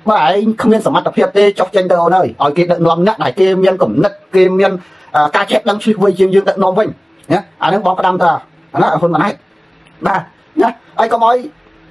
បើឯងគ្មានសមត្ថភាពទេចុះចេញទៅអូនហើយឲ្យគេដឹកនាំអ្នកដែលគេមានគំនិតគេមានការចេះដឹងឈ្លៀសវៃជាងយើងដឹកនាំវិញណាអានេះបងផ្ដាំទៅណាហ៊ុនម៉ាណែតណាណាហើយកុំឲ្យ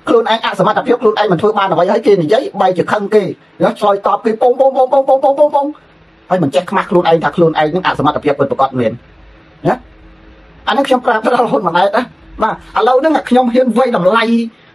ខ្លួនឯងអសមត្ថភាពខ្លួនឯងមិនធ្វើបានអ្វីហើយគេនិយាយបែរជាខឹងគេឆ្លើយតបគេពងពងពងពងពងពងពង ហើយមិនចេះខ្មាស់ខ្លួនឯងថាខ្លួនឯងនឹងអសមត្ថភាពពិតប្រាកដមានណាអានេះខ្ញុំប្រាប់ដល់ហ៊ុនម៉ាណែតណាបាទឥឡូវហ្នឹងខ្ញុំហ៊ានវាយតម្លៃ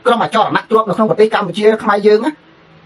ក្រុមអចលនៈជាប់នៅក្នុងប្រទេសកម្ពុជាខ្មែរយើងណា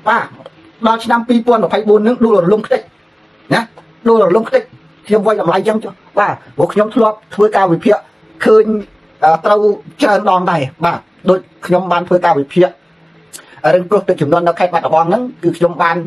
បាទដល់ឆ្នាំ2024ហ្នឹងដួលរលំខ្ទេចណាដួលរលំខ្ទេចខ្ញុំវាយតម្លៃចឹងចុះបាទព្រោះខ្ញុំធ្លាប់ធ្វើការវិភាគឃើញត្រូវច្រើនដងដែរបាទដូចខ្ញុំបានធ្វើការវិភាគរឿងគ្រោះទឹកចំនួននៅខេត្តបាត់ដំបងហ្នឹងគឺខ្ញុំបាន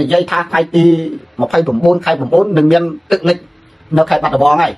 និយាយថាថ្ងៃទី29ខែ9នឹងមានទឹកលិចនៅខេត្តបាត់ដំបងហើយ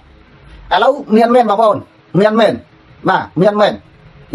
ឥឡូវមានមែនបងប្អូនមានមែនបាទមានមែន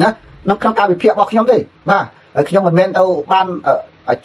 ណានៅក្នុងការវិភាគរបស់ខ្ញុំទេបាទហើយខ្ញុំមិនមែនទៅបាន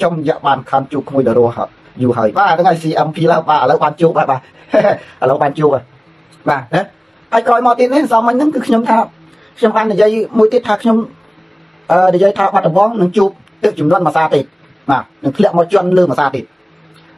ចំរយៈបានខានជួបក្មួយដល់រស់យូរហើយបាទហ្នឹងហើយ CMP ឡើយបាទឥឡូវបានជួបហើយបាទឥឡូវបានជួបហើយបាទណាហើយក្រោយមកទៀតនេះសមមិញហ្នឹងគឺខ្ញុំថាខ្ញុំបាននិយាយមួយទៀតថាខ្ញុំអឺនិយាយថាបាត់ដំបងនឹងជួបទឹកចំនួនមួយសាទៀត បាទនឹងធ្លាក់មកជន់លើមួយសាទៀត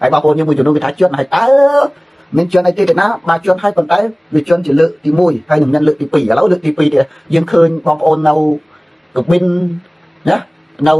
ហើយបងប្អូនយើងមួយចំនួនគេថាជន់ហើយតើមានជន់អីទៀតទេណាបាទជន់ហើយប៉ុន្តែវាជន់ជាលើកទី1ហើយនឹងមានលើកទី2ឥឡូវលើកទី2ទៀតយើងឃើញបងប្អូននៅកបិនណានៅ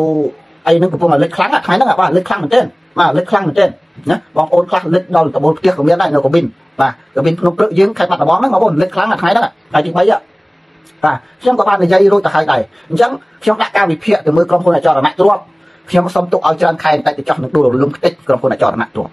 អីហ្នឹងកំពុងតែលេចខ្លាំងថ្ងៃហ្នឹងបាទលេចខ្លាំងមែនទែនបាទលេចខ្លាំងមែនទែនណាបងប្អូនខ្លះលេចដល់តបូលផ្ទះក៏មានដែរនៅកបិនបាទកបិនភ្នំព្រឹកយើងខេត្តបាត់ដំបងហ្នឹងបងប្អូនលេចខ្លាំងថ្ងៃហ្នឹងថ្ងៃទី3បាទខ្ញុំក៏បាននិយាយរួចទៅហើយដែរអញ្ចឹងខ្ញុំដាក់ការវិភាគទៅមើលក្រុមហ៊ុនអចលនៈទ្រព្យ ខ្ញុំសូមទុកឲ្យច្រើនខែបន្តិចទៅចោះនឹងដួលរលំខ្ទេចក្រុមហ៊ុនអចលនៈទ្រព្យ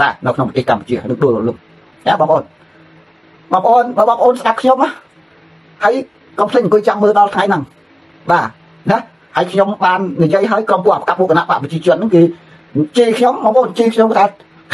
បាទនៅក្នុងប្រទេសកម្ពុជានឹងដួលរលំណាបងប្អូនបងប្អូនបងប្អូនស្ដាប់ខ្ញុំណាហើយកុំភ្លេចអង្គុយចាំមើលដល់ថ្ងៃហ្នឹងបាទណាហើយខ្ញុំបាននិយាយឲ្យក្រុមពួកអបកាប់ពួកគណៈបកប្រជាជនហ្នឹងគឺជេរខ្ញុំបងប្អូនជេរខ្ញុំថា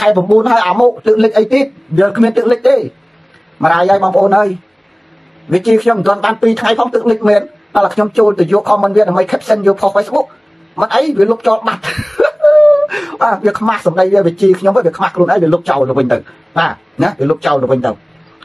ខែ9ហើយអាមុខទឹកលិចអីទៀតវាគ្មានទឹកលិចទេម្ដាយហើយបងប្អូនអើយវាជេរខ្ញុំមិនទាន់បាន2ថ្ងៃផងទឹកលិចមែនដល់ខ្ញុំចូលទៅយក comment វាដើម្បី caption យកផុស Facebook មិនអីវាលុបចោលបាត់បាទវាខ្មាស់សម្ដីវាវាជីខ្ញុំវាខ្មាស់ខ្លួនឯងវាលុបចោលទៅវិញទៅបាទណាវាលុបចោលទៅវិញទៅ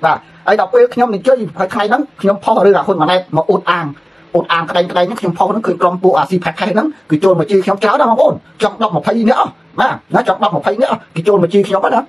បាទហើយដល់ពេលខ្ញុំនិយាយហើយថ្ងៃហ្នឹងខ្ញុំផុសរឿងអាហ៊ុនម៉ាណែតមកអ៊ូតអាងអ៊ូតអាងក្តែងក្តែងហ្នឹងខ្ញុំផុសហ្នឹងឃើញក្រុមពួកអាស៊ីផាក់ខេសហ្នឹងគឺចូលមកជីខ្ញុំច្រើនណាស់បងប្អូនចង់10 20នាក់បាទណាចង់10 20នាក់គេចូលមកជីខ្ញុំហ្នឹងណា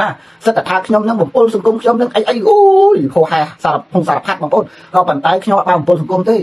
បាទសិតតែថាខ្ញុំនឹងបំពល់សង្គមខ្ញុំនឹងអីអីអូយហោហាសារភងសារផាត់បងប្អូនក៏ប៉ុន្តែខ្ញុំអត់បានបំពល់សង្គមទេ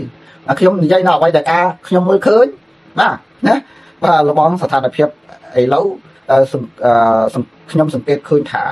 ខ្ញុំនិយាយនៅអ្វីដែលការខ្ញុំមើលឃើញ បាទណាបាទលបងស្ថានភាពឥឡូវខ្ញុំសង្កេតឃើញថា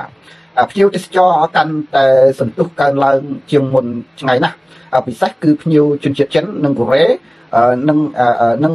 ភ្ញៀវទេសចរកាន់តែសន្ទុះកើនឡើង ជាងមុនថ្ងៃណាស់ពិសេសគឺភ្ញៀវជនជាតិចិននិងកូរ៉េនិងនិង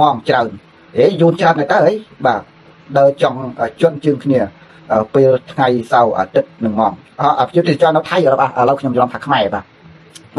មកច្រើនហេយូនច្រើនទៅអីបាទដើរចង់ជន់ជើងគ្នាពេលថ្ងៃសៅរ៍អាទិត្យនឹងមកអភ្ញៀវទេសចរនៅថៃបាទឥឡូវខ្ញុំច្រឡំថាខ្មែរបាទ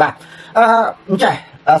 បាទអឺអញ្ចេះ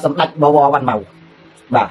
សម្ដេចបវរវ៉ាន់ម៉ៅបាទ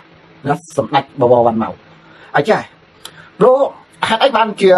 ណាសម្ដេចបវរវ៉ាន់ម៉ៅអញ្ចេះព្រោះហេតុអីបានជា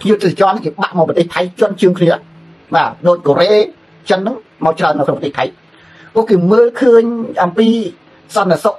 ភ្ញៀវទេសចរគេបាក់មកប្រទេសថៃជន់ជើងគ្នាបាទដូចកូរ៉េចិនហ្នឹងមកច្រើននៅក្នុងប្រទេសថៃពួកគេមើលឃើញអំពីសន្តិសុខ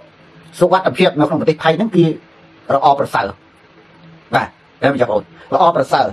សុវត្ថិភាពនៅក្នុងប្រទេសថៃហ្នឹងគឺល្អប្រសើរបាទតែបងប្អូនល្អប្រសើរ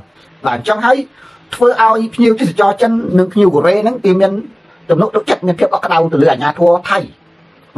បាទអញ្ចឹងហើយធ្វើឲ្យភ្ញៀវទេសចរចិននិងភ្ញៀវកូរ៉េហ្នឹងគេមានទំនុកទឹកចិត្តមានភាពអក្តៅទៅលើអាញាធរថៃ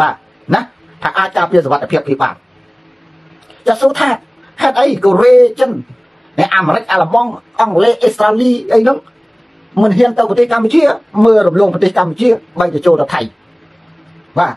បាទណា ថាអាចការពារសុវត្ថិភាពគេបានចាសសួរថាហេតុអីកូរ៉េចិនអាមេរិកអាល្លឺម៉ង់អង់គ្លេសអេស្ត្រាលីអីហ្នឹងមិនហ៊ានទៅប្រទេសកម្ពុជាមើលរំលងប្រទេសកម្ពុជាបែរទៅចូលទៅថៃបាទ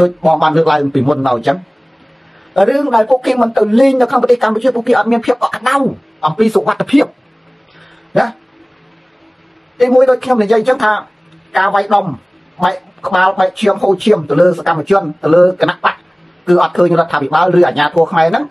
ដូចបងបានលើកឡើងពីមុនមកអញ្ចឹងរឿងដែលពួកគេមិនទៅលេងនៅក្នុងប្រទេសកម្ពុជាពួកគេអត់មានភាពកក់ក្ដៅអំពីសុវត្ថិភាពណាទីមួយដូចខ្ញុំនិយាយអញ្ចឹងថាការវាយដំបែក ក្បាលបែកឈាមហូរឈាមទៅលើសកម្មជនទៅលើគណៈបកគឺអត់ឃើញរដ្ឋាភិបាលឬអាជ្ញាធរខ្មែរហ្នឹង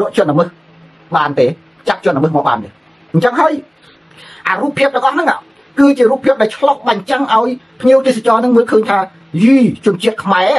រកជនល្មើសបានទេចាក់ជនល្មើសមកបានទេអញ្ចឹងហើយអារូបភាពទាំងអស់ហ្នឹងគឺជារូបភាពដែលឆ្លុះបញ្ចាំងឲ្យភ្ញៀវទេសចរហ្នឹងមើលឃើញថាយីជនជាតិខ្មែរ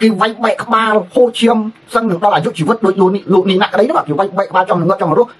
គេវាយបែកក្បាលហូរឈាមសឹងនឹងដល់អាយុជីវិតដូចលោកនេះលោកនេះណាក់ក្តីហ្នឹងគេវាយបែកក្បាលចំងឹកចំរស់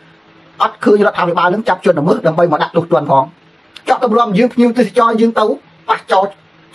អត់ឃើញរដ្ឋាភិបាលនឹងចាប់ជនល្មើសដើម្បីមកដាក់ទោសទណ្ឌផងចាក់ទម្រាំយើងភ្ញៀវទេសចរយើងទៅប៉ះចោ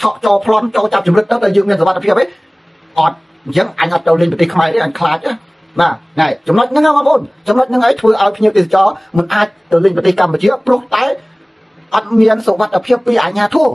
ឆក់ចោប្លន់ចោចាប់ជំរិតទៅតែយើងមានសុវត្ថិភាពទេអត់អញ្ចឹងអញអត់ទៅលេងប្រទេសខ្មែរទេអញខ្លាចណាបាទណែចំណុចហ្នឹងបងប្អូនចំណុចហ្នឹងហើយធ្វើឲ្យភ្ញៀវទេសចរមិនអាចទៅលេងប្រទេសកម្ពុជាព្រោះតែអត់មានសុវត្ថិភាពពីអាជ្ញាធរ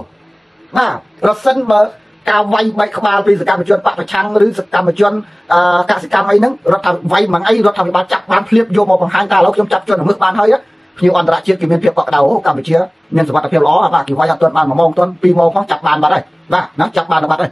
បាទប្រសិនបើការវាយបែកក្បាលពីសកម្មជនបពប្រឆាំងឬសកម្មជនកសិកម្មអីហ្នឹងរដ្ឋាភិបាលវាយមួយអីរដ្ឋាភិបាលចាប់បានភ្លាបយកមកបង្ហាញថាឥឡូវខ្ញុំចាប់ជនល្មើសបានហើយ ភ្ញៀវអន្តរជាតិគេមានភាពកក់ក្ដៅកម្ពុជាមានសុវត្ថិភាពល្អបាទគេវាយអត់ទាន់បាន1ម៉ោងទាន់2ម៉ោងផងចាប់បានបាត់ហើយបាទណាចាប់បានបាត់ហើយ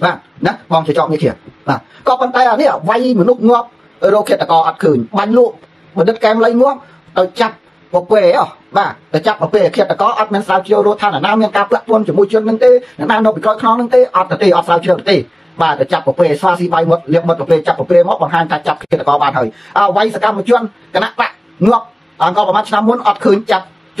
បាទណាបងជាចောက်នេះជាបាទក៏ប៉ុន្តែអានេះវាយមនុស្សងាប់រោគឃាតករអត់ឃើញបាញ់លក់បណ្ឌិតកែមលៃងាប់ទៅចាប់ពពេអស់បាទទៅចាប់ពពេឃាតករអត់មានស្រាវជ្រាវរកថាណាមានការពាក់ព័ន្ធជាមួយជននឹងទេណានៅពីក្រោយខ្នងនឹងទេអត់ទេអត់ស្រាវជ្រាវទេបាទទៅចាប់ពពេស្វាស៊ីបាយមុតលៀបមុតពពេចាប់ពពេមកបង្ហាញថាចាប់ឃាតករបានហើយអើវាយសកម្មជនគណៈបកងាប់ អង្គប្រហែលឆ្នាំមុនអត់ឃើញចាប់ជ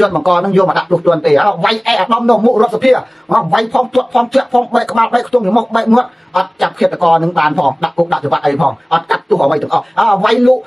នបង្កនឹងយកមកដាក់ទោសទណ្ឌទេហើយវាយអេអាដាមនៅមុខរដ្ឋសភាមកវាយផងទាត់ផងធាក់ផងបែកក្បាលបែកខ្ទង់ពីមុខបែកមាត់អត់ចាប់ឃាតករនឹងបានផងដាក់គុកដាក់ច្បាប់អីផងអត់កាត់ទោសអ្វីទាំងអស់អើវាយលោក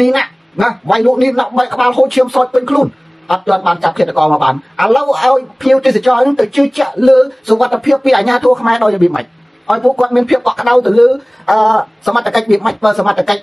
នេះណាណាវាយលោកនេះដាក់បែកក្បាលហូចឈាមសោចពេញខ្លួនអត់ទាន់បានចាប់ឃាតករមកបានឥឡូវឲ្យភ្ញៀវទេសចរនឹងទៅជឿជាក់លើសុវត្ថិភាពពីអាជ្ញាធរខ្មែរដោយរបៀបម៉េចឲ្យពួកគាត់មានភាពកក់ក្ដៅទៅលើអឺសមត្ថកិច្ចរបៀបម៉េចបើសមត្ថកិច្ច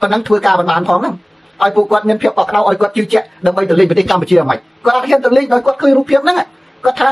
ប៉ុណ្ណឹងធ្វើការបានផងហ្នឹង ឲ្យពួកគាត់មានភាពកក់ក្ដៅឲ្យគាត់ជឿជាក់ដើម្បីទៅលេងប្រទេសកម្ពុជាហ្មងគាត់អត់ហ៊ានទៅលេងដោយគាត់ឃើញរូបភាពហ្នឹងគាត់ថា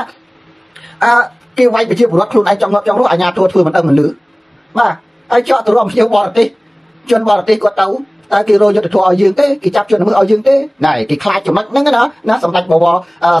អឺគេវាយប្រជាពលរដ្ឋខ្លួនឯងចង់ងាប់ចង់រស់អាញាធัวធ្វើមិនដឹងមិនលឺបាទហើយចောက်ទៅរំភ្ញៀវបរទេសជនបរទេសគាត់ទៅតើគេរយយុទ្ធធម៌ឲ្យយើងទេគេចាប់ជនល្មើសឲ្យយើងទេណែគេខ្លាចចំណុចហ្នឹងណាណាសម្ដេចបវរ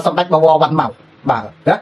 សម្ដេចបវរវ៉ាន់ម៉ៅបាទណា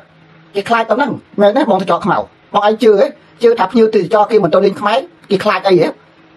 គេខ្លាចទៅហ្នឹងមែនទេបងទៅចោលខ្មៅបងឯងជឿទេជឿថាភ្ញៀវទេសចរគេមិនទៅលេងខ្មែរគេខ្លាចអីហ៎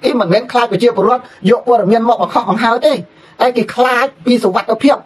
គេមិនមែនខ្លាចប្រជាពលរដ្ឋយកព័ត៌មានមកបង្ខំបង្ហើទេតែគេខ្លាចពីសុវត្ថិភាព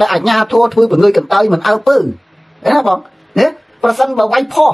ដែលអាជ្ញាធរធ្វើពង្រើយកន្តើយមិនអើពើណាបងណាប្រសិនបើវាយផោះ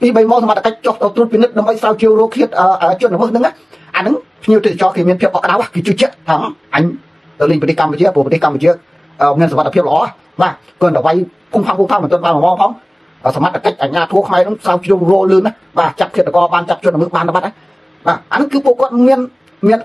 ពី3ម៉ោងសមត្ថកិច្ចចុះទៅត្រួតពិនិត្យដើម្បីស្រាវជ្រាវរោគឃាតជនល្មើសហ្នឹងអាហ្នឹងភ្ញៀវទេសចរគេមានភាពអក្តៅគេជឿជាក់ថាអញទៅលេងប្រទេសកម្ពុជាព្រោះប្រទេសកម្ពុជាមានសុវត្ថិភាពល្អបាទគាត់ទៅវាយគុំផាំគុំផាំមិនទាន់បាន1ម៉ោងផងសមត្ថកិច្ចអាជ្ញាធរខ្មែរហ្នឹងស្រាវជ្រាវរោលឿនណាបាទចាប់ឃាតករបានចាប់ជនល្មើសបានបាត់ហើយ បាទអានោះគឺពួកគាត់មានមាន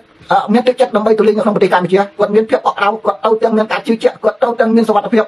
មានទឹកចិត្តដើម្បីទៅលេងនៅក្នុងប្រទេសកម្ពុជាគាត់មានភាពអកដៅគាត់ទៅទាំងមានការជឿជាក់គាត់ទៅទាំងមានសុវត្ថិភាព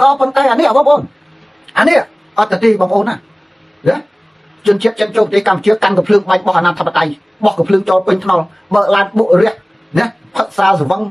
ក៏ប៉ុន្តែអានេះបងប្អូនអានេះអត់ទៅបងប្អូនណាណាជនជាតិចិនចូលប្រទេសកម្ពុជាកាន់កំភ្លើងបាញ់បោះអាណាធិបតេយ្យបោះកំភ្លើងចូលពេញថ្នល់បើឡានបុករះណាផឹកសាសវឹង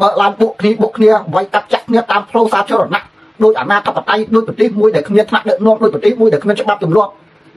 បើឡានបុកគ្នាបុកគ្នាវាយកាប់ចាក់គ្នាតាមផ្លូវសាធារណៈដោយអាណាធិបតេយ្យដោយប្រទេសមួយដែលគ្មានថ្នាក់ដឹកនាំដោយប្រទេសមួយដែលគ្មានច្បាប់ទម្លាប់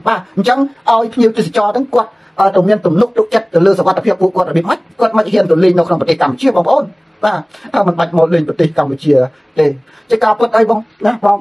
បាទអញ្ចឹងឲ្យភ្ញៀវទេសចរទាំងគាត់ ទៅមានទំនុកទុកចិត្តទៅលើសវត្ថិភាពពួកគាត់របៀបម៉េចគាត់មិនហ៊ានទៅលេងនៅក្នុងប្រទេសកម្ពុជាបងប្អូនបាទមិនបាច់មកលេងប្រទេសកម្ពុជាទេជាការពុតអីបងណាបង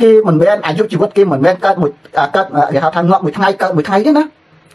គេមិនមែនអាយុជីវិតគេមិនមែនកើតមួយកើតគេហៅថាងាប់មួយថ្ងៃកើតមួយថ្ងៃទេណា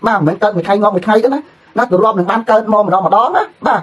បាទមិនមែនកើតមួយថ្ងៃងាប់មួយថ្ងៃទេណាណាទៅរាប់នឹងបានកើតមកម្ដងម្ដងណាបាទ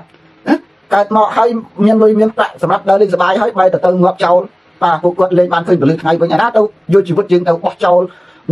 កើតមកហើយមានលុយមានប្រាក់សម្រាប់ដើរលេងសប្បាយហើយបែរទៅទៅងាប់ចោលបាទពួកគាត់លេងបានឃើញពលិថ្ងៃវិញអាណាទៅយកជីវិតយើងទៅបោះចោល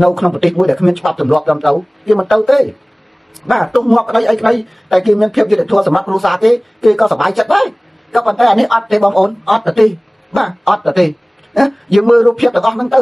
នៅក្នុងប្រទេសមួយដែលគ្មានច្បាប់ទម្លាប់ត្រឹមត្រូវវាមិនទៅទេ បាទទុកងាប់ក្តីអីក្តីតែគេមានភាពយុត្តិធម៌សម្រាប់គ្រួសារគេគេក៏សប្បាយចិត្តដែរក៏ប៉ុន្តែអានេះអត់ទេបងប្អូនអត់ទេបាទអត់ទេណាយើងមើលរូបភាពទាំងអស់ហ្នឹងទៅ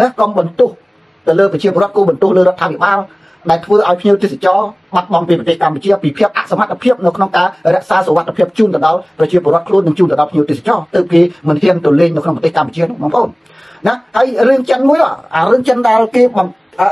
ណាកុំបន្ទោសទៅលើប្រជាពលរដ្ឋគូបន្ទោសលើរដ្ឋាភិបាលដែលធ្វើឲ្យភ្ញៀវទេសចរបាត់បង់ពីប្រទេសកម្ពុជាពីភាពអសមត្ថភាពនៅក្នុងការរក្សាសុវត្ថិភាពជូនទៅដល់ប្រជាពលរដ្ឋខ្លួននិងជូនទៅដល់ភ្ញៀវទេសចរទើបគេមិនហ៊ានទៅលេងនៅក្នុងប្រទេសកម្ពុជានោះបងប្អូនណាហើយរឿងចិនមួយអារឿងចិនដែលគេ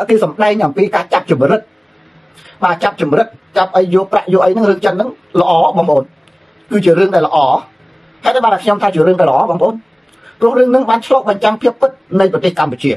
គេសម្ដែងអំពីការចាប់ចម្រិត បាទចាប់ចម្រិតចាប់អីយកប្រាក់យកអីហ្នឹងរឿងចិនហ្នឹងល្អបងប្អូនគឺជារឿងដែលល្អហើយតែបាទខ្ញុំថាជារឿងដែលល្អបងប្អូនព្រោះរឿងហ្នឹងបានឆ្លុះបញ្ចាំងភាពពិតនៃប្រទេសកម្ពុជា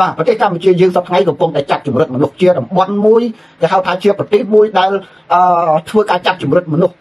បាទប្រទេសកម្ពុជាយើងសប្តាហ៍កំពុងតែចាប់ចម្រិតមនុស្សជាតំបន់មួយគេហៅថាជាប្រទេសមួយដែលអឺធ្វើការចាប់ចម្រិតមនុស្ស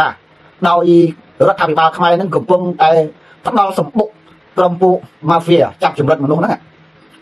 បាទដោយរដ្ឋាភិបាលខ្មែរហ្នឹងកំពុងតែផ្ដល់សម្បុកក្រុមពួក mafia ចាប់ចម្រិតមនុស្សហ្នឹង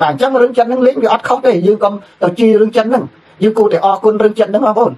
តែអញ្ចឹងរឿងចិនហ្នឹងលេងវាអត់ខុសទេយើងកុំទៅជីរឿងចិនហ្នឹង យើងគួរតែអរគុណរឿងចិនហ្នឹងបងប្អូន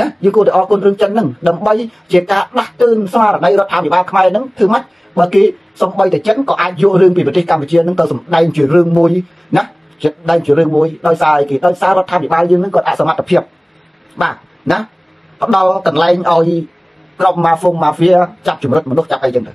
ណាយើងគួរតែអរគុណរឿងចិនហ្នឹងដើម្បីជាការដាស់តឿនស្មារតីរដ្ឋាភិបាលខ្មែរហ្នឹងធ្វើម៉េចបើគេសំបីតែចិនក៏អាចយករឿងពីប្រទេសកម្ពុជាហ្នឹងទៅសម្ដែងជារឿងមួយណាជាដែងជារឿងមួយដោយសារអីគេដោយសាររដ្ឋាភិបាលយើងហ្នឹងគាត់អសមត្ថភាពបាទណាផ្ដល់កន្លែងឲ្យក្រុមម៉ាហ្វុងម៉ាហ្វៀចាប់ចម្រិតមនុស្សចាប់អីចឹងទៅ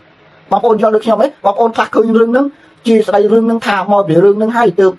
បងប្អូនយល់ដូចខ្ញុំទេបងប្អូនខ្លះឃើញរឿងហ្នឹងជាស្ដីរឿងហ្នឹងថាមកពីរឿងហ្នឹងហើយទើប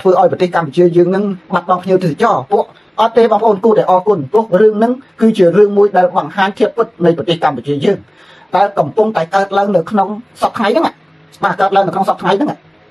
ធ្វើឲ្យប្រទេសកម្ពុជាយើងនឹងបាត់បង់ភ្ញៀវទេសចរពួកអត់ទេបងប្អូនគូតែអរគុណព្រោះរឿងហ្នឹងគឺជារឿងមួយដែលបង្ហាញភាពពិតនៃប្រទេសកម្ពុជាយើងដែលកំពុងតែកើតឡើងនៅក្នុងសពថ្ងៃហ្នឹងបាទកើតឡើងនៅក្នុងសពថ្ងៃហ្នឹង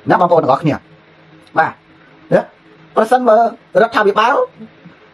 ណាបងប្អូនទាំងអស់គ្នាបាទណាប្រសិនបើរដ្ឋាភិបាល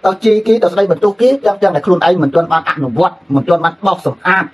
ទៅជីគេទៅស្ដីបន្ទោសគេទាំងទាំងតែខ្លួនឯងមិនទាន់បានអនុវត្តមិនទាន់បានបោសសម្អាត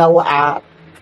នៅអា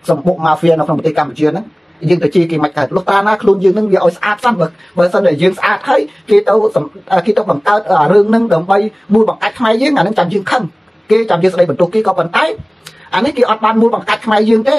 សម្បុកម៉ាហ្វៀនៅក្នុងប្រទេសកម្ពុជាហ្នឹង យើងទៅជាគេមិនកើតលុះតាណាខ្លួនយើងនឹងវាឲ្យស្អាតសិនបើបើសិនតែយើងស្អាតហើយគេទៅគេទៅបង្កើតរឿងនឹងដើម្បីមូលបង្កាច់ខ្មែរយើងអានឹងចាំយើងខឹងគេចាំយើងស្ដីបន្ទោសគេក៏ប៉ុន្តែអានេះគេអត់បានមូលបង្កាច់ខ្មែរយើងទេ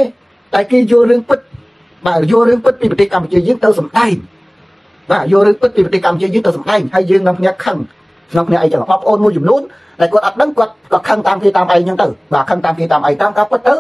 តែគេយករឿងពិតបាទយករឿងពិតពីប្រទេសកម្ពុជាយើងទៅសម្ដែងបាទយករឿងពិតពីប្រទេសកម្ពុជាយើងទៅសម្ដែងហើយយើងនាំគ្នាខឹងក្នុងគ្នាអីចឹងបងប្អូនមួយចំនួនតែគាត់អត់ដឹងគាត់ក៏ខឹងតាមគេតាមឯងចឹងទៅបាទខឹងតាមគេតាមឯងតាមការពិតទៅ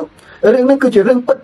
រឿងនេះគឺជារឿងពិត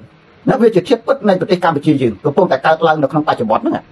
ណាវាជាធៀបពិតនៃប្រទេសកម្ពុជាយើងកំពុងតែកើតឡើងនៅក្នុងបច្ចុប្បន្នហ្នឹង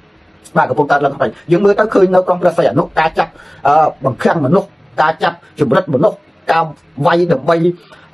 បាទកំពុងកើតឡើងក្នុងយើងមើលទៅឃើញនៅក្នុងព្រះសីហនុការចាប់បង្ខាំងមនុស្សការចាប់ជំរិតមនុស្សការវាយដើម្បី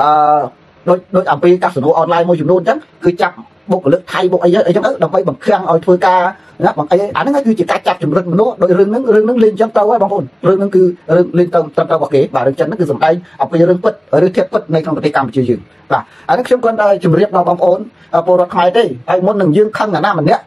អឺដូចដូចអំពីកាស៊ីណូអនឡាញមួយចំនួនអញ្ចឹងគឺចាប់ បុគ្គលិកថៃបុកអីអីចឹងទៅដើម្បីបង្ខាំងឲ្យធ្វើការណាបងអីអាហ្នឹងគឺជាការចាប់ចម្រិតមនុស្សដោយរឿងហ្នឹងរឿងហ្នឹងលេងអញ្ចឹងទៅហើយបងប្អូនរឿងហ្នឹងគឺរឿងលេងទៅត្រឹមត្រូវរបស់គេបាទរឿងចិនហ្នឹងគឺសំដែងអំពីរឿងពិតរឿងធៀបពិតនៅក្នុងប្រទេសកម្ពុជាយើងបាទអានេះខ្ញុំគាត់តែជម្រាបដល់បងប្អូនពលរដ្ឋខ្មែរទេហើយមុននឹងយើងខឹងណាណាម្នាក់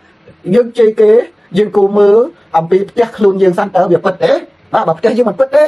យើងជ័យគេយើងគូមើលអំពីផ្ទះខ្លួនយើងសិនតើវាពិតទេបាទបើផ្ទះយើងមិនពិតទេ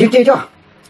យើងជ័យចុះ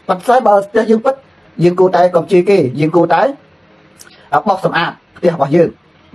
ប៉ុន្តែបើផ្ទះយើងពិតយើងគួរតែកុំជ័យគេយើងគួរតែ បោះសម្អាតផ្ទះរបស់យើង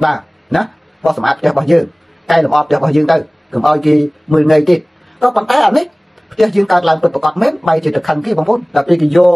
បាទណាបោះសម្អាតផ្ទះរបស់យើងកែលម្អផ្ទះរបស់យើងទៅកុំឲ្យគេមើលងាយទៀតក៏ប៉ុន្តែអានេះផ្ទះយើងកើតឡើងពិតប្រាកដមែនបែរជាទៅខឹងគេបងប្អូនដល់ពេលគេយក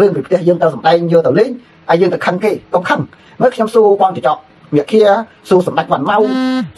រឿងពីផ្ទះយើងទៅសម្ដែងយកទៅលេងហើយយើងទៅខឹងគេកុំខឹងមើលខ្ញុំសួរបងចចកវាខាសួរសម្ដេចវ៉ាន់ម៉ៅ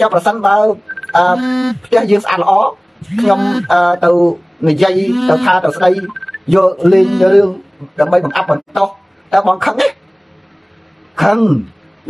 ចាំប្រសិនបើផ្ទះយើងស្អាតល្អខ្ញុំទៅនិយាយទៅថាទៅស្ដីយកលេងរឿងដើម្បីបង្អាប់បន្តោះតើបងខឹងទេ ខឹង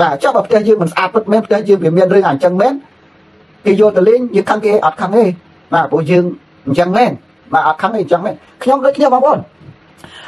បាទចុះបើផ្ទះយើងមិនស្អាតពិតមែនផ្ទះយើងវាមានរឿងអញ្ចឹងមែនគេយកទៅលេងយើងខឹងគេអត់ខឹងទេបាទព្រោះយើងអញ្ចឹងមែនបាទអត់ខឹងទេអញ្ចឹងមែនខ្ញុំដូចគ្នាបងប្អូន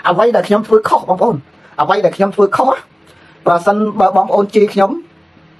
អ្វីដែលខ្ញុំធ្វើខុសបងប្អូនអ្វីដែលខ្ញុំធ្វើខុសបើសិនបើបងប្អូនជេរខ្ញុំ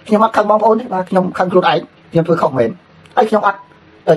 ខ្ញុំអត់ខឹងបងប្អូនទេបាទខ្ញុំខឹងខ្លួនឯងខ្ញុំធ្វើខុសមែនហើយខ្ញុំអត់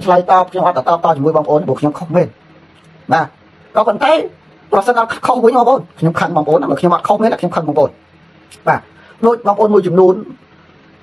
ឆ្លើយតបខ្ញុំអត់តបតជាមួយបងប្អូនព្រោះខ្ញុំខុសមែនបាទក៏ប៉ុន្តែប្រសិនអត់ខុសវិញបងប្អូនខ្ញុំខឹងបងប្អូនបើខ្ញុំអត់ខុសមែនខ្ញុំខឹងបងប្អូនបាទ ដូចបងប្អូនមួយចំនួន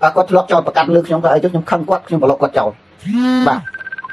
គាត់ធ្លាប់ចោលប្រកាសលើខ្ញុំទៅអីខ្ញុំខឹងគាត់ខ្ញុំប្លុកគាត់ចោលបាទ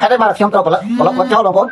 ហេតុអីបានខ្ញុំត្រូវប្លុកប្លុកគាត់ចោលបងប្អូន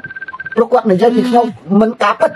ព្រោះគាត់និយាយពីខ្ញុំមិនការពិត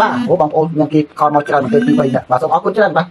បាទអូបងប្អូនមានគេខលមកច្រើនទៅពី3នាក់បាទសូមអរគុណច្រើនបាទ